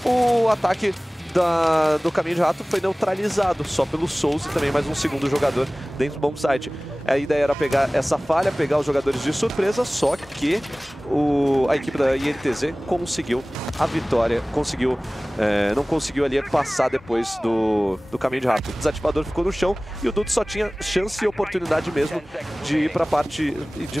o ataque da, do caminho de rato foi neutralizado só pelo Souls e também mais um segundo jogador dentro do bomb site. A ideia era pegar essa falha, pegar os jogadores de surpresa, só que o, a equipe da INTZ conseguiu a vitória, conseguiu, é, não conseguiu ali passar depois do, do caminho de rato. O desativador ficou no chão e o Dudu só tinha chance e oportunidade mesmo de ir para a parte de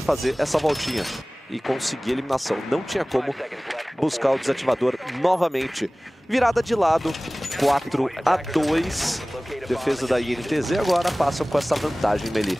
fazer essa voltinha e conseguir a eliminação. Não tinha como buscar o desativador novamente. Virada de lado, 4 a 2. Defesa da INTZ agora passam com essa vantagem, Meli.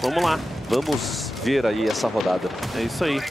Vamos lá. Vamos ver aí essa rodada. É isso aí.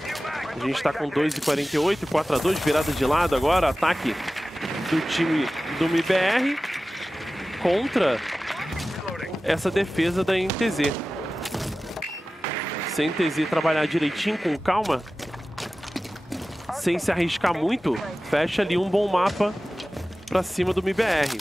A gente está com 2,48, 4 a 2, virada de lado agora, ataque do time do MIBR contra essa defesa da NTZ. Se a NTZ trabalhar direitinho, com calma, sem se arriscar muito, fecha ali um bom mapa para cima do MIBR.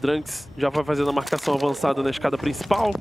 Drunks já vai fazendo a marcação avançada na escada principal,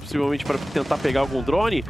possivelmente para tentar pegar algum drone,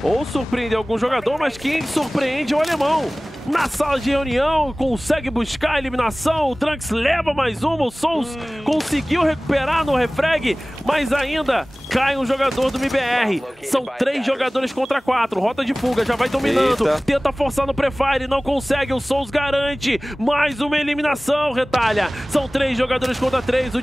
ou surpreender algum jogador, mas quem surpreende é o alemão na sala de reunião, consegue buscar a eliminação, o Trunks leva mais uma, o Souls hum. conseguiu recuperar no refrag, mas ainda cai um jogador do MBR. São três jogadores contra quatro, rota de fuga, já vai dominando, Eita. tenta forçar no prefire, não consegue, o Souls garante mais uma eliminação, retalha. São três jogadores contra três, o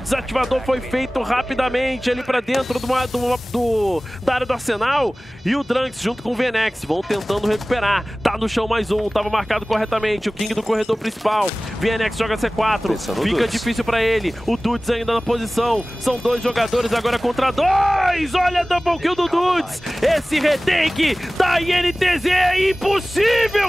desativador foi feito rapidamente ali pra dentro do, do, do da área do arsenal, e o Trunks junto com o Venex vão tentando recuperar. Tá no chão mais um, tava marcado marcado corretamente. O King do corredor principal. VNX joga C4. Fica difícil pra ele. O Dudes ainda na posição. São dois jogadores agora contra dois. Olha a double kill do Dudes. Esse retake da INTZ é impossível,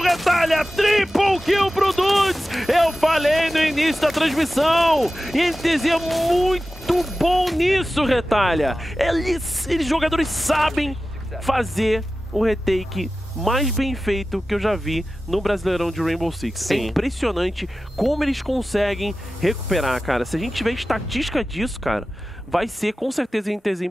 retalha. Triple kill pro Dudes. Eu falei no início da transmissão. INTZ é muito bom nisso, retalha. Eles, eles jogadores sabem fazer o retake mais bem feito que eu já vi no Brasileirão de Rainbow Six. É Sim. É impressionante como eles conseguem recuperar, cara. Se a gente tiver estatística disso, cara, vai ser com certeza NTZ em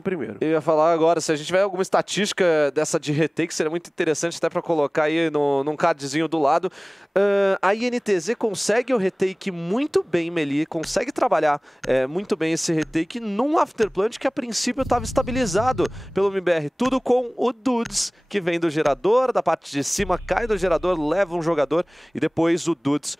primeiro. Eu ia falar agora, se a gente tiver alguma estatística dessa de retake, seria muito interessante até para colocar aí no, num cardzinho do lado. Uh, a INTZ consegue o retake muito bem, Meli, consegue trabalhar é, muito bem esse retake num afterplant que a princípio estava estabilizado pelo MBR. Tudo com o Dudes, que vem do gerador, da parte de cima, cai do gerador, leva um jogador e depois o Dudes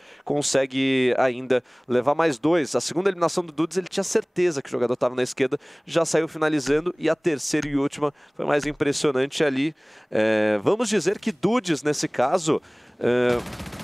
consegue ainda levar mais dois. A segunda eliminação do Dudes, ele tinha certeza que o jogador estava na esquerda, já saiu finalizando e a terceira e última foi mais impressionante ali. É, vamos dizer que Dudes, nesse caso, Uh,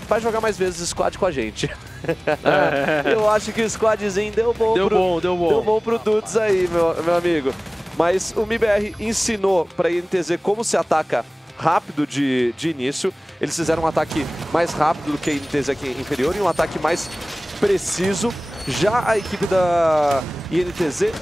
vai jogar mais vezes squad com a gente. É. Eu acho que o squadzinho deu bom deu pro, bom, deu bom. Deu bom pro Dudes aí, meu, meu amigo. Mas o MIBR ensinou para a INTZ como se ataca rápido de, de início. Eles fizeram um ataque mais rápido do que a INTZ aqui inferior e um ataque mais preciso. Já a equipe da INTZ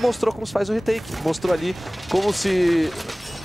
mostrou como se faz o retake. Mostrou ali como se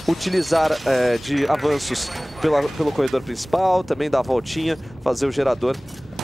utilizar é, de avanços pela, pelo corredor principal, também dar a voltinha, fazer o gerador.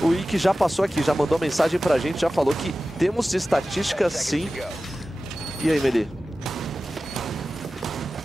O Ike já passou aqui, já mandou mensagem pra gente, já falou que temos estatísticas sim. E aí, Meli?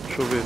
Deixa eu ver.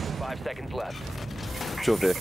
Deixa eu ver.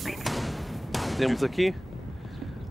Temos aqui.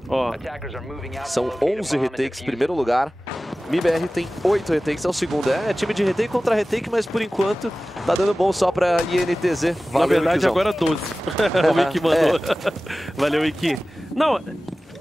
Ó. São 11 retakes, primeiro lugar. MIBR tem 8 retakes, é o segundo. É, time de retake contra retake, mas por enquanto tá dando bom só pra INTZ. Valeu, Na verdade, Ikizão. agora 12. o Iki mandou. É. Valeu, Iki. Não,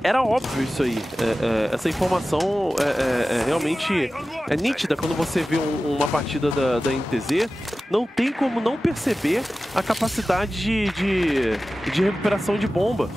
era óbvio isso aí. É, é, essa informação é, é, é, realmente é nítida quando você vê um, uma partida da, da NTZ. Não tem como não perceber a capacidade de, de, de recuperação de bomba.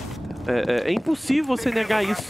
É, é, é, impossível você negar isso.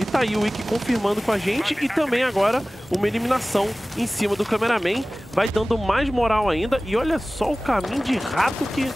E tá aí o Wiki confirmando com a gente e também agora uma eliminação em cima do cameraman. Vai dando mais moral ainda. E olha só o caminho de rato que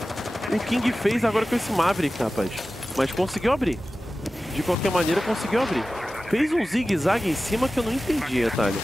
o King fez agora com esse Maverick, rapaz. Mas conseguiu abrir. De qualquer maneira, conseguiu abrir. Fez um zigue-zague em cima que eu não entendi, Retalho.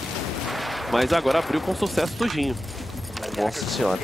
Mas agora abriu com sucesso tudinho. Nossa senhora.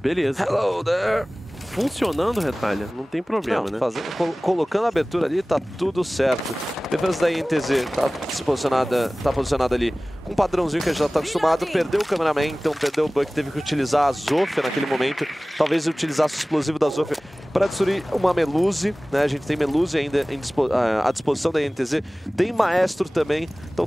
Beleza. Hello there funcionando, retalha, não tem problema, não, né? Fazendo, col colocando a abertura ali, tá tudo certo. Defesa da INTZ tá se posicionada, tá posicionada ali um padrãozinho que a gente já tá acostumado. Perdeu o cameraman, então perdeu o Buck, teve que utilizar a Zofia naquele momento. Talvez utilizasse o explosivo da Zofia. para destruir uma Meluze, né? A gente tem Meluze ainda dispo à disposição da NTZ, tem Maestro também, então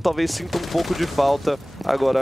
talvez sinta um pouco de falta agora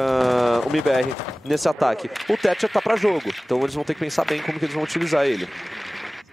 o MIBR nesse ataque. O Thatcher tá para jogo, então eles vão ter que pensar bem como que eles vão utilizar ele.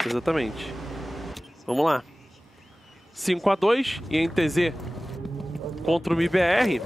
Exatamente. Vamos lá. 5 a 2 e NTZ contra o MIBR.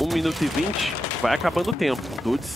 1 minuto e 20, vai acabando o tempo. Dudes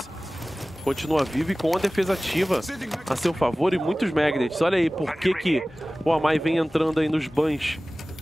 continua vivo e com a defesa ativa a seu favor e muitos magnets. Olha aí por que, que o Amai vem entrando aí nos bans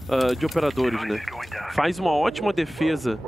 uh, de operadores, né? Faz uma ótima defesa.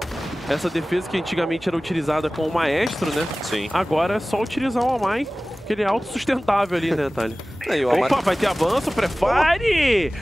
Essa defesa que antigamente era utilizada com o Maestro, né? Sim. Agora é só utilizar o Amai que ele é autossustentável ali, né, Thalia? Aí, Opa, Amar... vai ter avanço, prefere!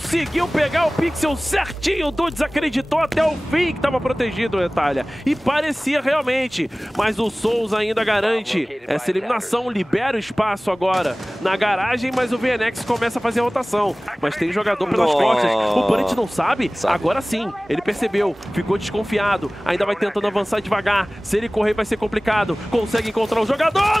Conseguiu pegar o pixel certinho, o Dudes acreditou até o fim que estava protegido, Natália. E parecia realmente, mas o Souls ainda garante essa eliminação, libera o espaço agora na garagem, mas o VNX começa a fazer a rotação. Mas tem jogador pelas Nossa. costas. O Bullet não sabe? sabe? Agora sim, ele percebeu, ficou desconfiado, ainda vai tentando avançar devagar. Se ele correr vai ser complicado. Consegue encontrar o jogador,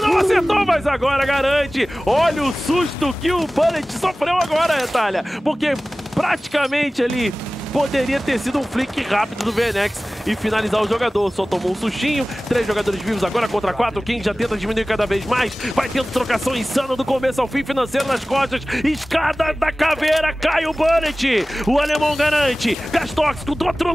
não acertou, mas agora garante. Olha o susto que o Bullet sofreu agora, Retalha. Porque praticamente ali poderia ter sido um flick rápido do VNX e finalizar o jogador. Só tomou um sustinho, três jogadores vivos agora contra quatro. Quem já tenta diminuir cada vez mais, vai tendo trocação insana do começo ao fim, financeiro nas costas. Escada da caveira, cai o Bullet. O alemão garante. Gás tóxico do outro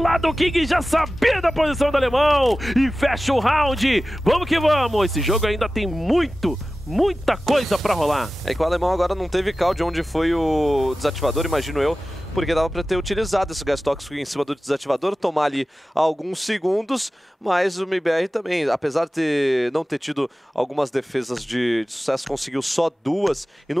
lado, o King já sabia da posição do alemão e fecha o round. Vamos que vamos. Esse jogo ainda tem muito, muita coisa pra rolar. É que o alemão agora não teve cal de onde foi o desativador, imagino eu, porque dava para ter utilizado esse gás tóxico em cima do desativador, tomar ali alguns segundos, mas o MBR também, apesar de ter, não ter tido algumas defesas de, de, sucesso, conseguiu só duas, e no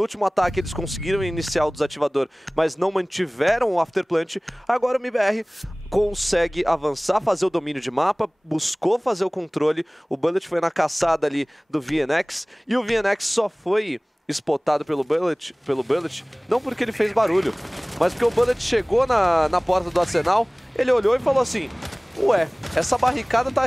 último ataque eles conseguiram iniciar o desativador, mas não mantiveram o afterplant, agora o MBR consegue avançar, fazer o domínio de mapa, buscou fazer o controle, o Bullet foi na caçada ali do VNX, e o VNX só foi spotado pelo Bullet, pelo Bullet, não porque ele fez barulho, mas porque o Bullet chegou na, na porta do arsenal, ele olhou e falou assim, ué, essa barricada tá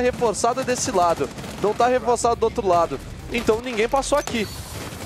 reforçada desse lado, não tá reforçada do outro lado, então ninguém passou aqui.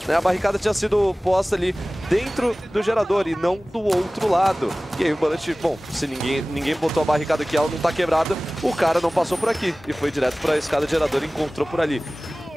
Né? A barricada tinha sido posta ali dentro do gerador e não do outro lado. E aí o Bullet, bom, se ninguém, ninguém botou a barricada aqui, ela não tá quebrada, o cara não passou por aqui e foi direto para a escada de gerador e encontrou por ali.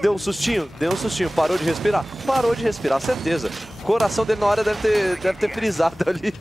Deu um sustinho? Deu um sustinho. Parou de respirar? Parou de respirar, certeza. O coração dele na hora deve ter, deve ter frisado ali.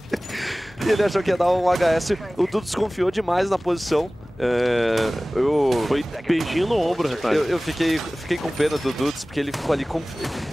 e ele achou que ia dar um HS. O Dudu desconfiou demais na posição. É, eu... Foi beijinho no ombro, Retalho. Eu, eu, fiquei, fiquei com pena do Dudes, porque ele ficou ali, com,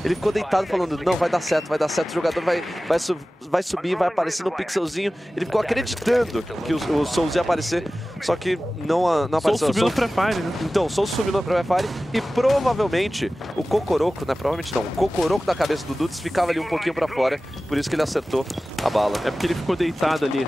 ele ficou deitado falando, não, vai dar certo, vai dar certo, o jogador vai, vai, su vai subir, vai aparecer no pixelzinho. Ele ficou acreditando que o, o Souls ia aparecer, só que não, não apareceu. Souls subiu no Prefire, né? Então, Souls subiu no Prefire e provavelmente o Cocoroco, né, provavelmente não, o Cocoroco da cabeça do Dudes ficava ali um pouquinho pra fora, por isso que ele acertou a bala. É porque ele ficou deitado ali,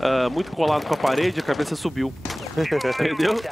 uh, muito colado com a parede, a cabeça subiu. Entendeu?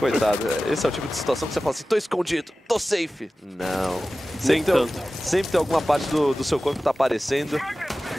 Coitado, esse é o tipo de situação que você fala assim, tô escondido, tô safe. Não. Sem sempre tanto. Tem, sempre tem alguma parte do, do seu corpo que tá aparecendo.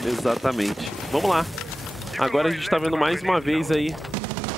Exatamente. Vamos lá. Agora a gente tá vendo mais uma vez aí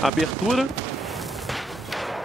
a abertura.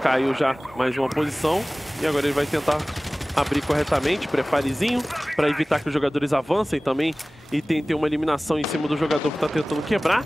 Caiu já mais uma posição. E agora ele vai tentar abrir corretamente, prefarezinho, para evitar que os jogadores avancem também e tentem uma eliminação em cima do jogador que está tentando quebrar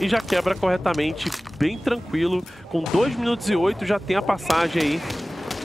e já quebra corretamente, bem tranquilo. Com 2 minutos e 8 já tem a passagem aí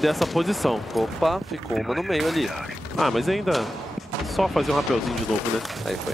dessa posição. Opa, ficou uma no meio ali. Ah, mas ainda só fazer um rapelzinho de novo, né? Aí foi.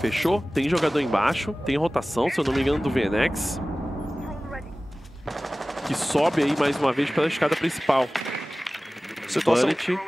Fechou? Tem jogador embaixo, tem rotação, se eu não me engano, do VNX. Que sobe aí mais uma vez pela escada principal. Situação... Bullet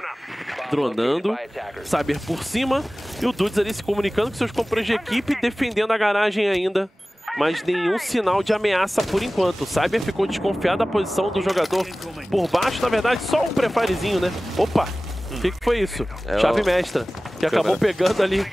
dronando, Saber por cima e o Dudes ali se comunicando com seus companheiros de equipe, defendendo a garagem ainda. Mas nenhum sinal de ameaça por enquanto. O Cyber ficou desconfiado da posição do jogador por baixo. Na verdade, só um prefarezinho, né? Opa! O que, que, foi isso? É Chave o... mestra, que acabou pegando ali.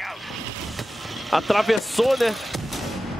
Atravessou, né?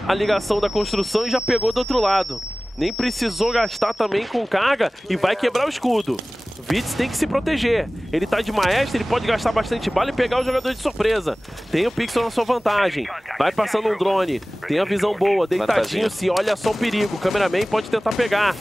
A ligação da construção e já pegou do outro lado. Nem precisou gastar também com carga e vai quebrar o escudo. Vitz tem que se proteger. Ele tá de maestro, ele pode gastar bastante bala e pegar o jogador de surpresa. Tem o Pixel na sua vantagem. Vai passando um drone. Tem a visão boa, deitadinho, se olha só o perigo. O cameraman pode tentar pegar.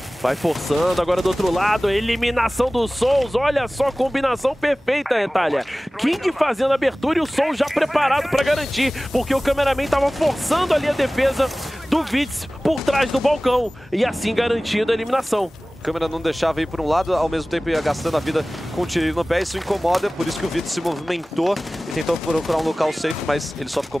Vai forçando, agora do outro lado, eliminação do Souls. Olha só combinação perfeita, Retalha. King fazendo abertura e o Souls já preparado para garantir, porque o cameraman estava forçando ali a defesa do Vitz por trás do balcão e assim garantindo a eliminação. A câmera não deixava ir por um lado, ao mesmo tempo ia gastando a vida com o tiro no pé. Isso incomoda, por isso que o Vitz se movimentou e tentou procurar um local safe, mas ele só ficou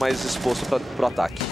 mais exposto para o ataque.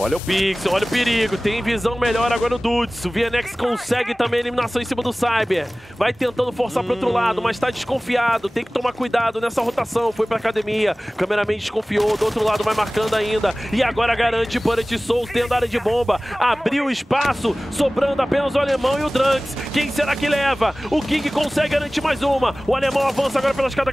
Olha o Pixel, olha o perigo. Tem visão melhor agora o Dudes. O VNX consegue também a eliminação em cima do Cyber. Vai tentando forçar hum. pro outro lado, mas tá desconfiado. Tem que tomar cuidado nessa rotação. Foi pra academia. Cameraman desconfiou. Do outro lado vai marcando ainda. E agora garante Bullet Souls tendo área de bomba. Abriu espaço, sobrando apenas o alemão e o Drunks. Quem será que leva? O King consegue garantir mais uma. O alemão avança agora pela escada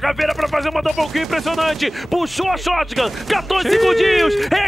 caveira pra fazer uma double kill impressionante. Puxou a shotgun. 14 segundinhos. Na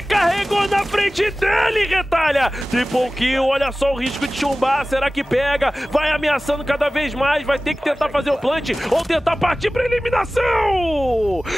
frente dele, retalha! Triple kill, olha só o risco de chumbar, será que pega? Vai ameaçando cada vez mais, vai ter que tentar fazer o plant ou tentar partir pra eliminação!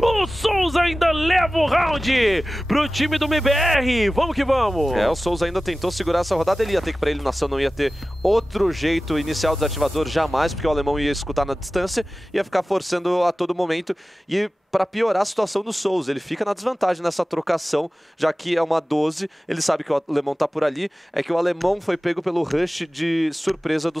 O Souza ainda leva o round pro time do MBR, vamos que vamos! É, o Souza ainda tentou segurar essa rodada, ele ia ter que pra eliminação, não ia ter outro jeito inicial desativador jamais, porque o alemão ia escutar na distância, ia ficar forçando a todo momento e para piorar a situação do Souls. Ele fica na desvantagem nessa trocação, já que é uma 12, ele sabe que o alemão tá por ali, é que o alemão foi pego pelo rush de surpresa do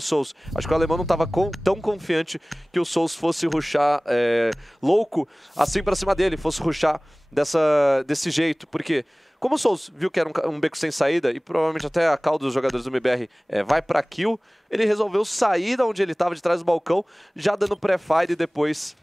Souls. Acho que o alemão não estava tão confiante que o Souls fosse rushar é, louco assim para cima dele, fosse rushar dessa, desse jeito, porque como o Souls viu que era um, um, beco sem saída e provavelmente até a cal dos jogadores do MBR é, vai para kill, ele resolveu sair da onde ele estava, de trás do balcão, já dando pré-fire e depois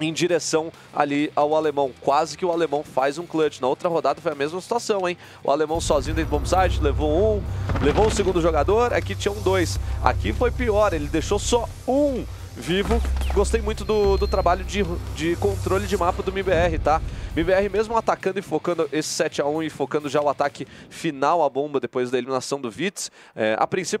em direção ali ao alemão. Quase que o alemão faz um clutch. Na outra rodada foi a mesma situação, hein? O alemão sozinho dentro do bombsite, levou um, levou o segundo jogador, aqui tinham dois. Aqui foi pior, ele deixou só um vivo. Gostei muito do, do trabalho de, de controle de mapa do MBR, tá? MBR mesmo atacando e focando esse 7x1 e focando já o ataque final à bomba depois da eliminação do Vitz, é, a princípio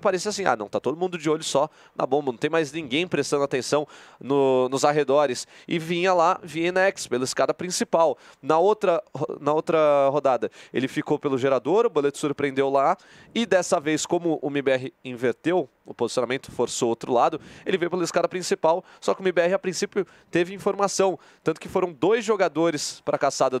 parecia assim, ah não, tá todo mundo de olho só na bomba, não tem mais ninguém prestando atenção no, nos arredores. E vinha lá VNX pela escada principal. Na outra, na outra rodada ele ficou pelo gerador, o Bullet surpreendeu lá e dessa vez como o MBR inverteu, o posicionamento forçou outro lado, ele veio pela escada principal, só que o MBR a princípio teve informação, tanto que foram dois jogadores para caçada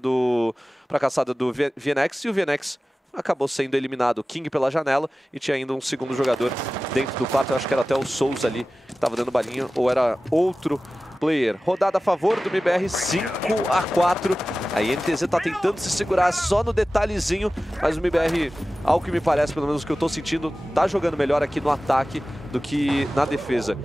do para caçada do VNX e o VNX acabou sendo eliminado. King pela janela e tinha ainda um segundo jogador dentro do quarto, eu acho que era até o Souls ali, que estava dando balinha, ou era outro player. Rodada a favor do MBR 5 a 4. A INTZ está tentando se segurar só no detalhezinho, mas o MBR, ao que me parece, pelo menos o que eu estou sentindo, está jogando melhor aqui no ataque do que na defesa.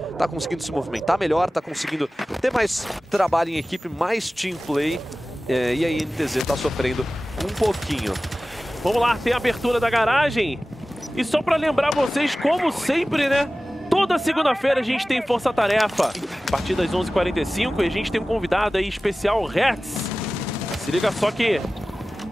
Está conseguindo se movimentar melhor, está conseguindo ter mais trabalho em equipe, mais team play. É, e a INTZ está sofrendo um pouquinho. Vamos lá, tem a abertura da garagem. E só para lembrar vocês, como sempre, né? Toda segunda-feira a gente tem Força Tarefa, a partir das 11h45, e a gente tem um convidado aí especial, Hertz. Se liga só que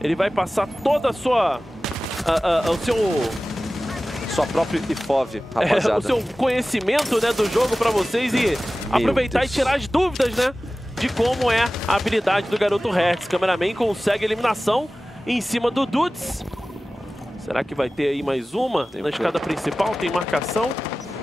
ele vai passar toda a sua... A, a, o seu... Sua própria IFOV, rapaziada. É, o seu conhecimento né, do jogo para vocês e Meu aproveitar Deus. e tirar as dúvidas, né? De como é a habilidade do garoto Hertz. Cameraman consegue eliminação em cima do Dudes. Será que vai ter aí mais uma? Tem Na escada principal tem marcação.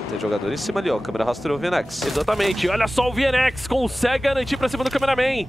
Tem jogador em cima ali, ó. Câmera rastreou o VNX. Exatamente. Olha só o VNX. Consegue garantir pra cima do cameraman.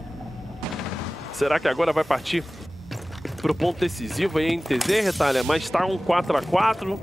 Será que agora vai partir pro ponto decisivo aí em TZ, Retalha? Mas tá um 4x4.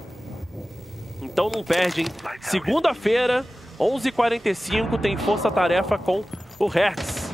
Então não perde, hein? Segunda-feira, 11h45, tem força-tarefa com o Hertz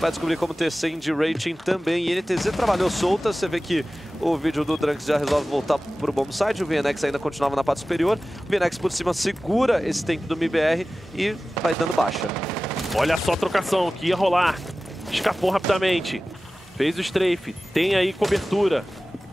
vai descobrir como ter Sand Rating também. E NTZ trabalhou solta, você vê que o vídeo do Drunks já resolve voltar para o bomb side, o VNX ainda continuava na parte superior. O VNX por cima segura esse tempo do MBR e vai dando baixa. Olha só a trocação que ia rolar. Escapou rapidamente. Fez o strafe, tem aí cobertura.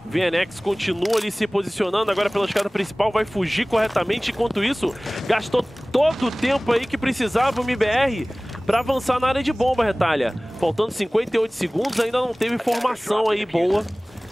VNX continua ali se posicionando agora pela escada principal, vai fugir corretamente. Enquanto isso, gastou todo o tempo aí que precisava o MBR para avançar na área de bomba, Retalha. Faltando 58 segundos, ainda não teve formação aí boa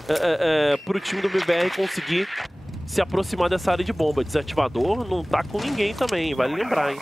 é, é, é, para o time do BBR conseguir se aproximar dessa área de bomba. Desativador não tá com ninguém também, vale lembrar, hein?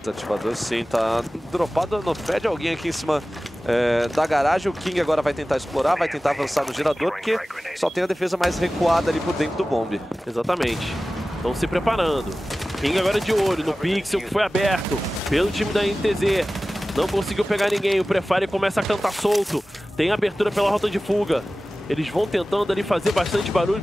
Desativador sim, tá dropado no pé de alguém aqui em cima é, da garagem. O King agora vai tentar explorar, vai tentar avançar no gerador, porque só tem a defesa mais recuada ali por dentro do bombe. Exatamente. Estão se preparando. King agora de olho no Pixel que foi aberto pelo time da NTZ. Não conseguiu pegar ninguém, o Prefire começa a cantar solto. Tem abertura pela rota de fuga. Eles vão tentando ali fazer bastante barulho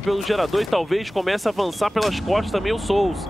pelo gerador e talvez comece a avançar pelas costas também o Souls.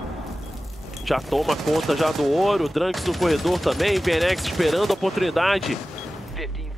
Já toma conta já do ouro, Drunks no corredor também, Venex esperando a oportunidade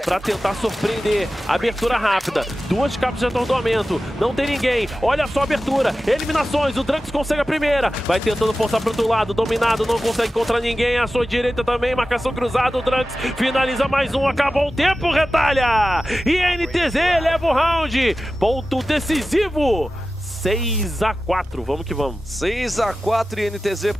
para tentar surpreender. Abertura rápida, duas capas de atordoamento, não tem ninguém. Olha só a abertura, eliminações, o Drunks consegue a primeira. Vai tentando forçar para outro lado, dominado, não consegue encontrar ninguém. A sua direita também, marcação cruzada, o Drunks finaliza mais um, acabou o tempo, retalha! E NTZ leva o round, ponto decisivo. 6 a 4 vamos que vamos. 6 a 4 e NTZ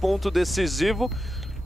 ponto decisivo.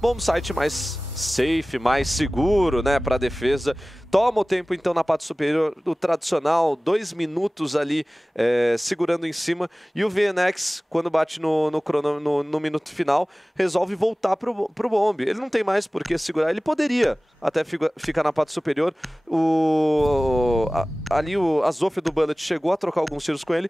Bom site mais safe, mais seguro, né, para defesa. Toma o tempo então na parte superior do tradicional, dois minutos ali é, segurando em cima. E o VNX, quando bate no, no, crono, no, no minuto final, resolve voltar para o bomb. Ele não tem mais por que segurar, ele poderia até ficar na parte superior. O, a, ali o Azof do Bullet chegou a trocar alguns tiros com ele.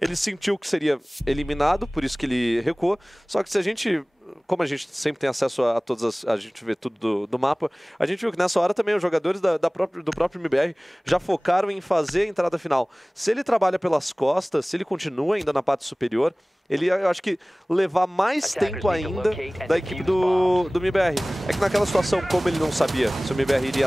Ele sentiu que seria eliminado, por isso que ele recuou. Só que se a gente como a gente sempre tem acesso a todas as, a gente vê tudo do, do, mapa, a gente viu que nessa hora também os jogadores da, da própria, do próprio MBR já focaram em fazer a entrada final. Se ele trabalha pelas costas, se ele continua ainda na parte superior, ele, eu acho que levar mais tempo ainda da equipe do, do MBR. É que naquela situação, como ele não sabia se o MBR iria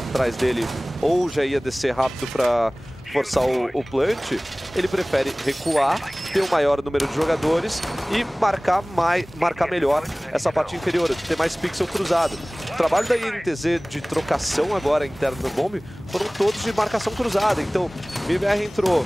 atrás dele ou já ia descer rápido para forçar o, o plant, ele prefere recuar, ter um maior número de jogadores e marcar, mais, marcar melhor essa parte inferior, ter mais pixel cruzado. O trabalho da INTZ de trocação agora interno do bomb foram todos de marcação cruzada. Então, o MBR entrou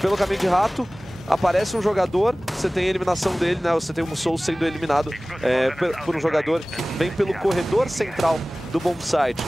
pelo caminho de rato, aparece um jogador, você tem a eliminação dele, né? Você tem o Soul sendo eliminado é, por um jogador vem pelo corredor central do bomb site.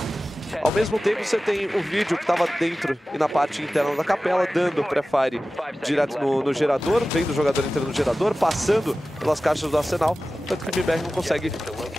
Ao mesmo tempo, você tem o vídeo que estava dentro e na parte interna da capela, dando pré-fire direto no, no, gerador, vendo o jogador entrando no gerador, passando pelas caixas do arsenal, tanto que o MBR não consegue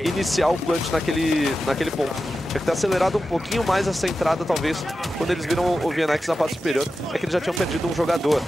iniciar o plant naquele, naquele ponto. Tinha que ter acelerado um pouquinho mais essa entrada, talvez, quando eles viram o VNX na parte superior, é que eles já tinham perdido um jogador.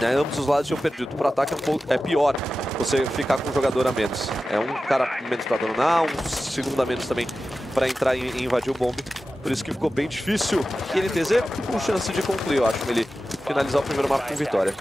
Né, ambos os lados tinham perdido. Para ataque é, um pouco, é pior você ficar com um jogador a menos. É um cara menos para dominar, um segundo a menos também para entrar e invadir o bombe. Por isso que ficou bem difícil. E NTZ com chance de concluir, eu acho, ele finalizar o primeiro mapa com vitória.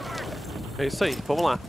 É isso aí, vamos lá.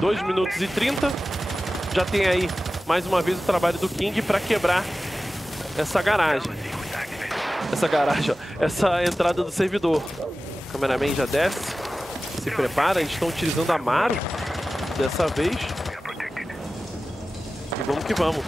2 minutos e 30. Já tem aí, mais uma vez, o trabalho do King para quebrar essa garagem. Essa garagem, ó. Essa entrada do servidor. O cameraman já desce. Se prepara. Eles estão utilizando a Maru dessa vez. E vamos que vamos.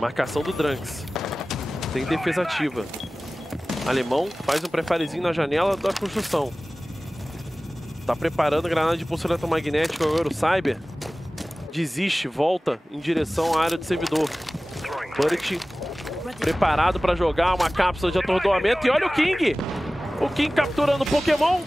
Marcação do Drunks. Tem defesa ativa. Alemão faz um prefarezinho na janela da construção. Tá preparando granada de pulso eletromagnético agora o Cyber. Desiste, volta em direção à área do servidor. Bullet preparado para jogar uma cápsula de atordoamento. E olha o King! O King capturando o Pokémon.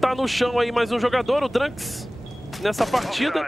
Tá no chão aí mais um jogador, o Drunks. Nessa partida,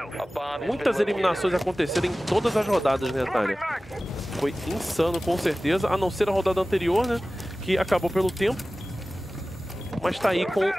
muitas eliminações aconteceram em todas as rodadas, né, Natália? Foi insano, com certeza, a não ser a rodada anterior, né? Que acabou pelo tempo. Mas tá aí com,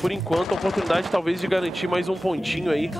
por enquanto, a oportunidade talvez de garantir mais um pontinho aí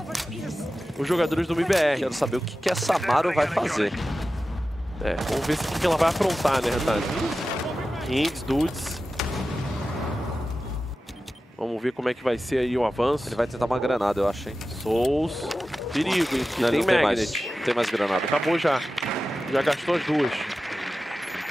os jogadores do MBR. Quero saber o que, que a Samaro vai fazer. É, vamos ver o que ela vai aprontar, né, Retalho? Kings, Dudes. Vamos ver como é que vai ser aí o avanço. Ele vai tentar uma granada, eu acho, hein? Souls. Perigo, hein? Não, tem, não tem Magnet. Mais. Tem mais granada. Acabou já. Já gastou as duas.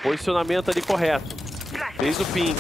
Posicionamento ali correto. Fez o ping.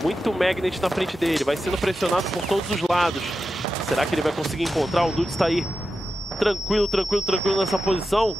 Muito Magnet na frente dele. Vai sendo pressionado por todos os lados. Será que ele vai conseguir encontrar? O Dudes está aí tranquilo, tranquilo, tranquilo nessa posição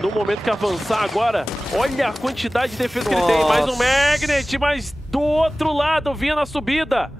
no momento que avançar agora. Olha a quantidade de defesa Nossa. que ele tem. Mais um Magnet, mas do outro lado vinha na subida.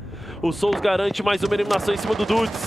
O Souls garante mais uma eliminação em cima do Dudes.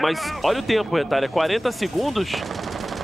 Mas olha o tempo, Retalha. 40 segundos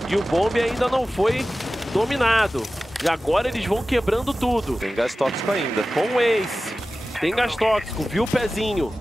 e o bombe ainda não foi dominado. E agora eles vão quebrando tudo. Tem gás tóxico ainda. Com o Ace. Tem gás tóxico, viu o pezinho.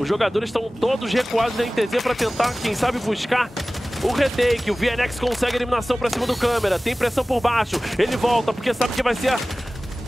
Os jogadores estão todos recuados na NTZ para tentar, quem sabe, buscar o retake, o VNX consegue a eliminação pra cima do câmera. Tem pressão por baixo. Ele volta porque sabe que vai ser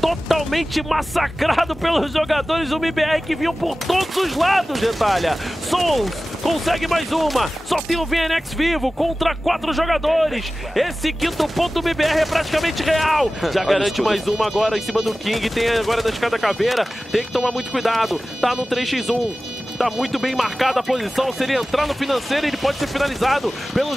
totalmente massacrado pelos jogadores do MBR que vinham por todos os lados, Retalha. Souls consegue mais uma, só tem o VNX vivo contra quatro jogadores. Esse quinto ponto do MBR é praticamente real. Já garante mais uma agora em cima do King, tem agora da escada caveira, tem que tomar muito cuidado. Tá no 3x1, Tá muito bem marcada a posição. Se ele entrar no financeiro, ele pode ser finalizado pelo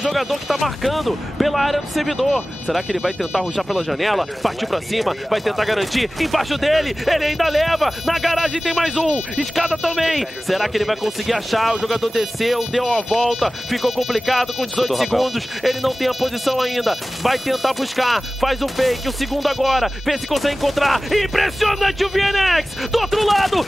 jogador que tá marcando pela área do servidor. Será que ele vai tentar ruxar pela janela? Partir pra cima, vai tentar garantir. Embaixo dele, ele ainda leva. Na garagem tem mais um. Escada também. Será que ele vai conseguir achar? O jogador desceu, deu a volta. Ficou complicado com 18 segundos. Ele não tem a posição ainda. Vai tentar buscar. Faz o fake. O segundo agora. Vê se consegue encontrar. Impressionante o VNX. Do outro lado,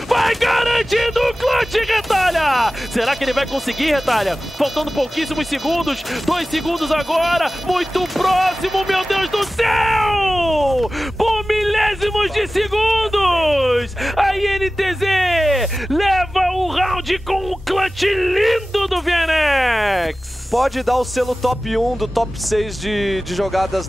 vai garantindo o clutch, Retalha! Será que ele vai conseguir, Retalha? Faltando pouquíssimos segundos. Dois segundos agora. Muito próximo, meu Deus do céu! Por milésimos de segundos! A INTZ leva o round com um clutch lindo do VNX! Pode dar o selo top 1 do top 6 de, de jogadas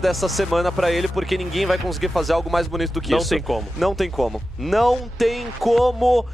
dessa semana pra ele, porque ninguém vai conseguir fazer algo mais bonito do que Não isso. tem como. Não tem como. Não tem como.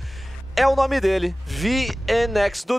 É o nome dele. VNX do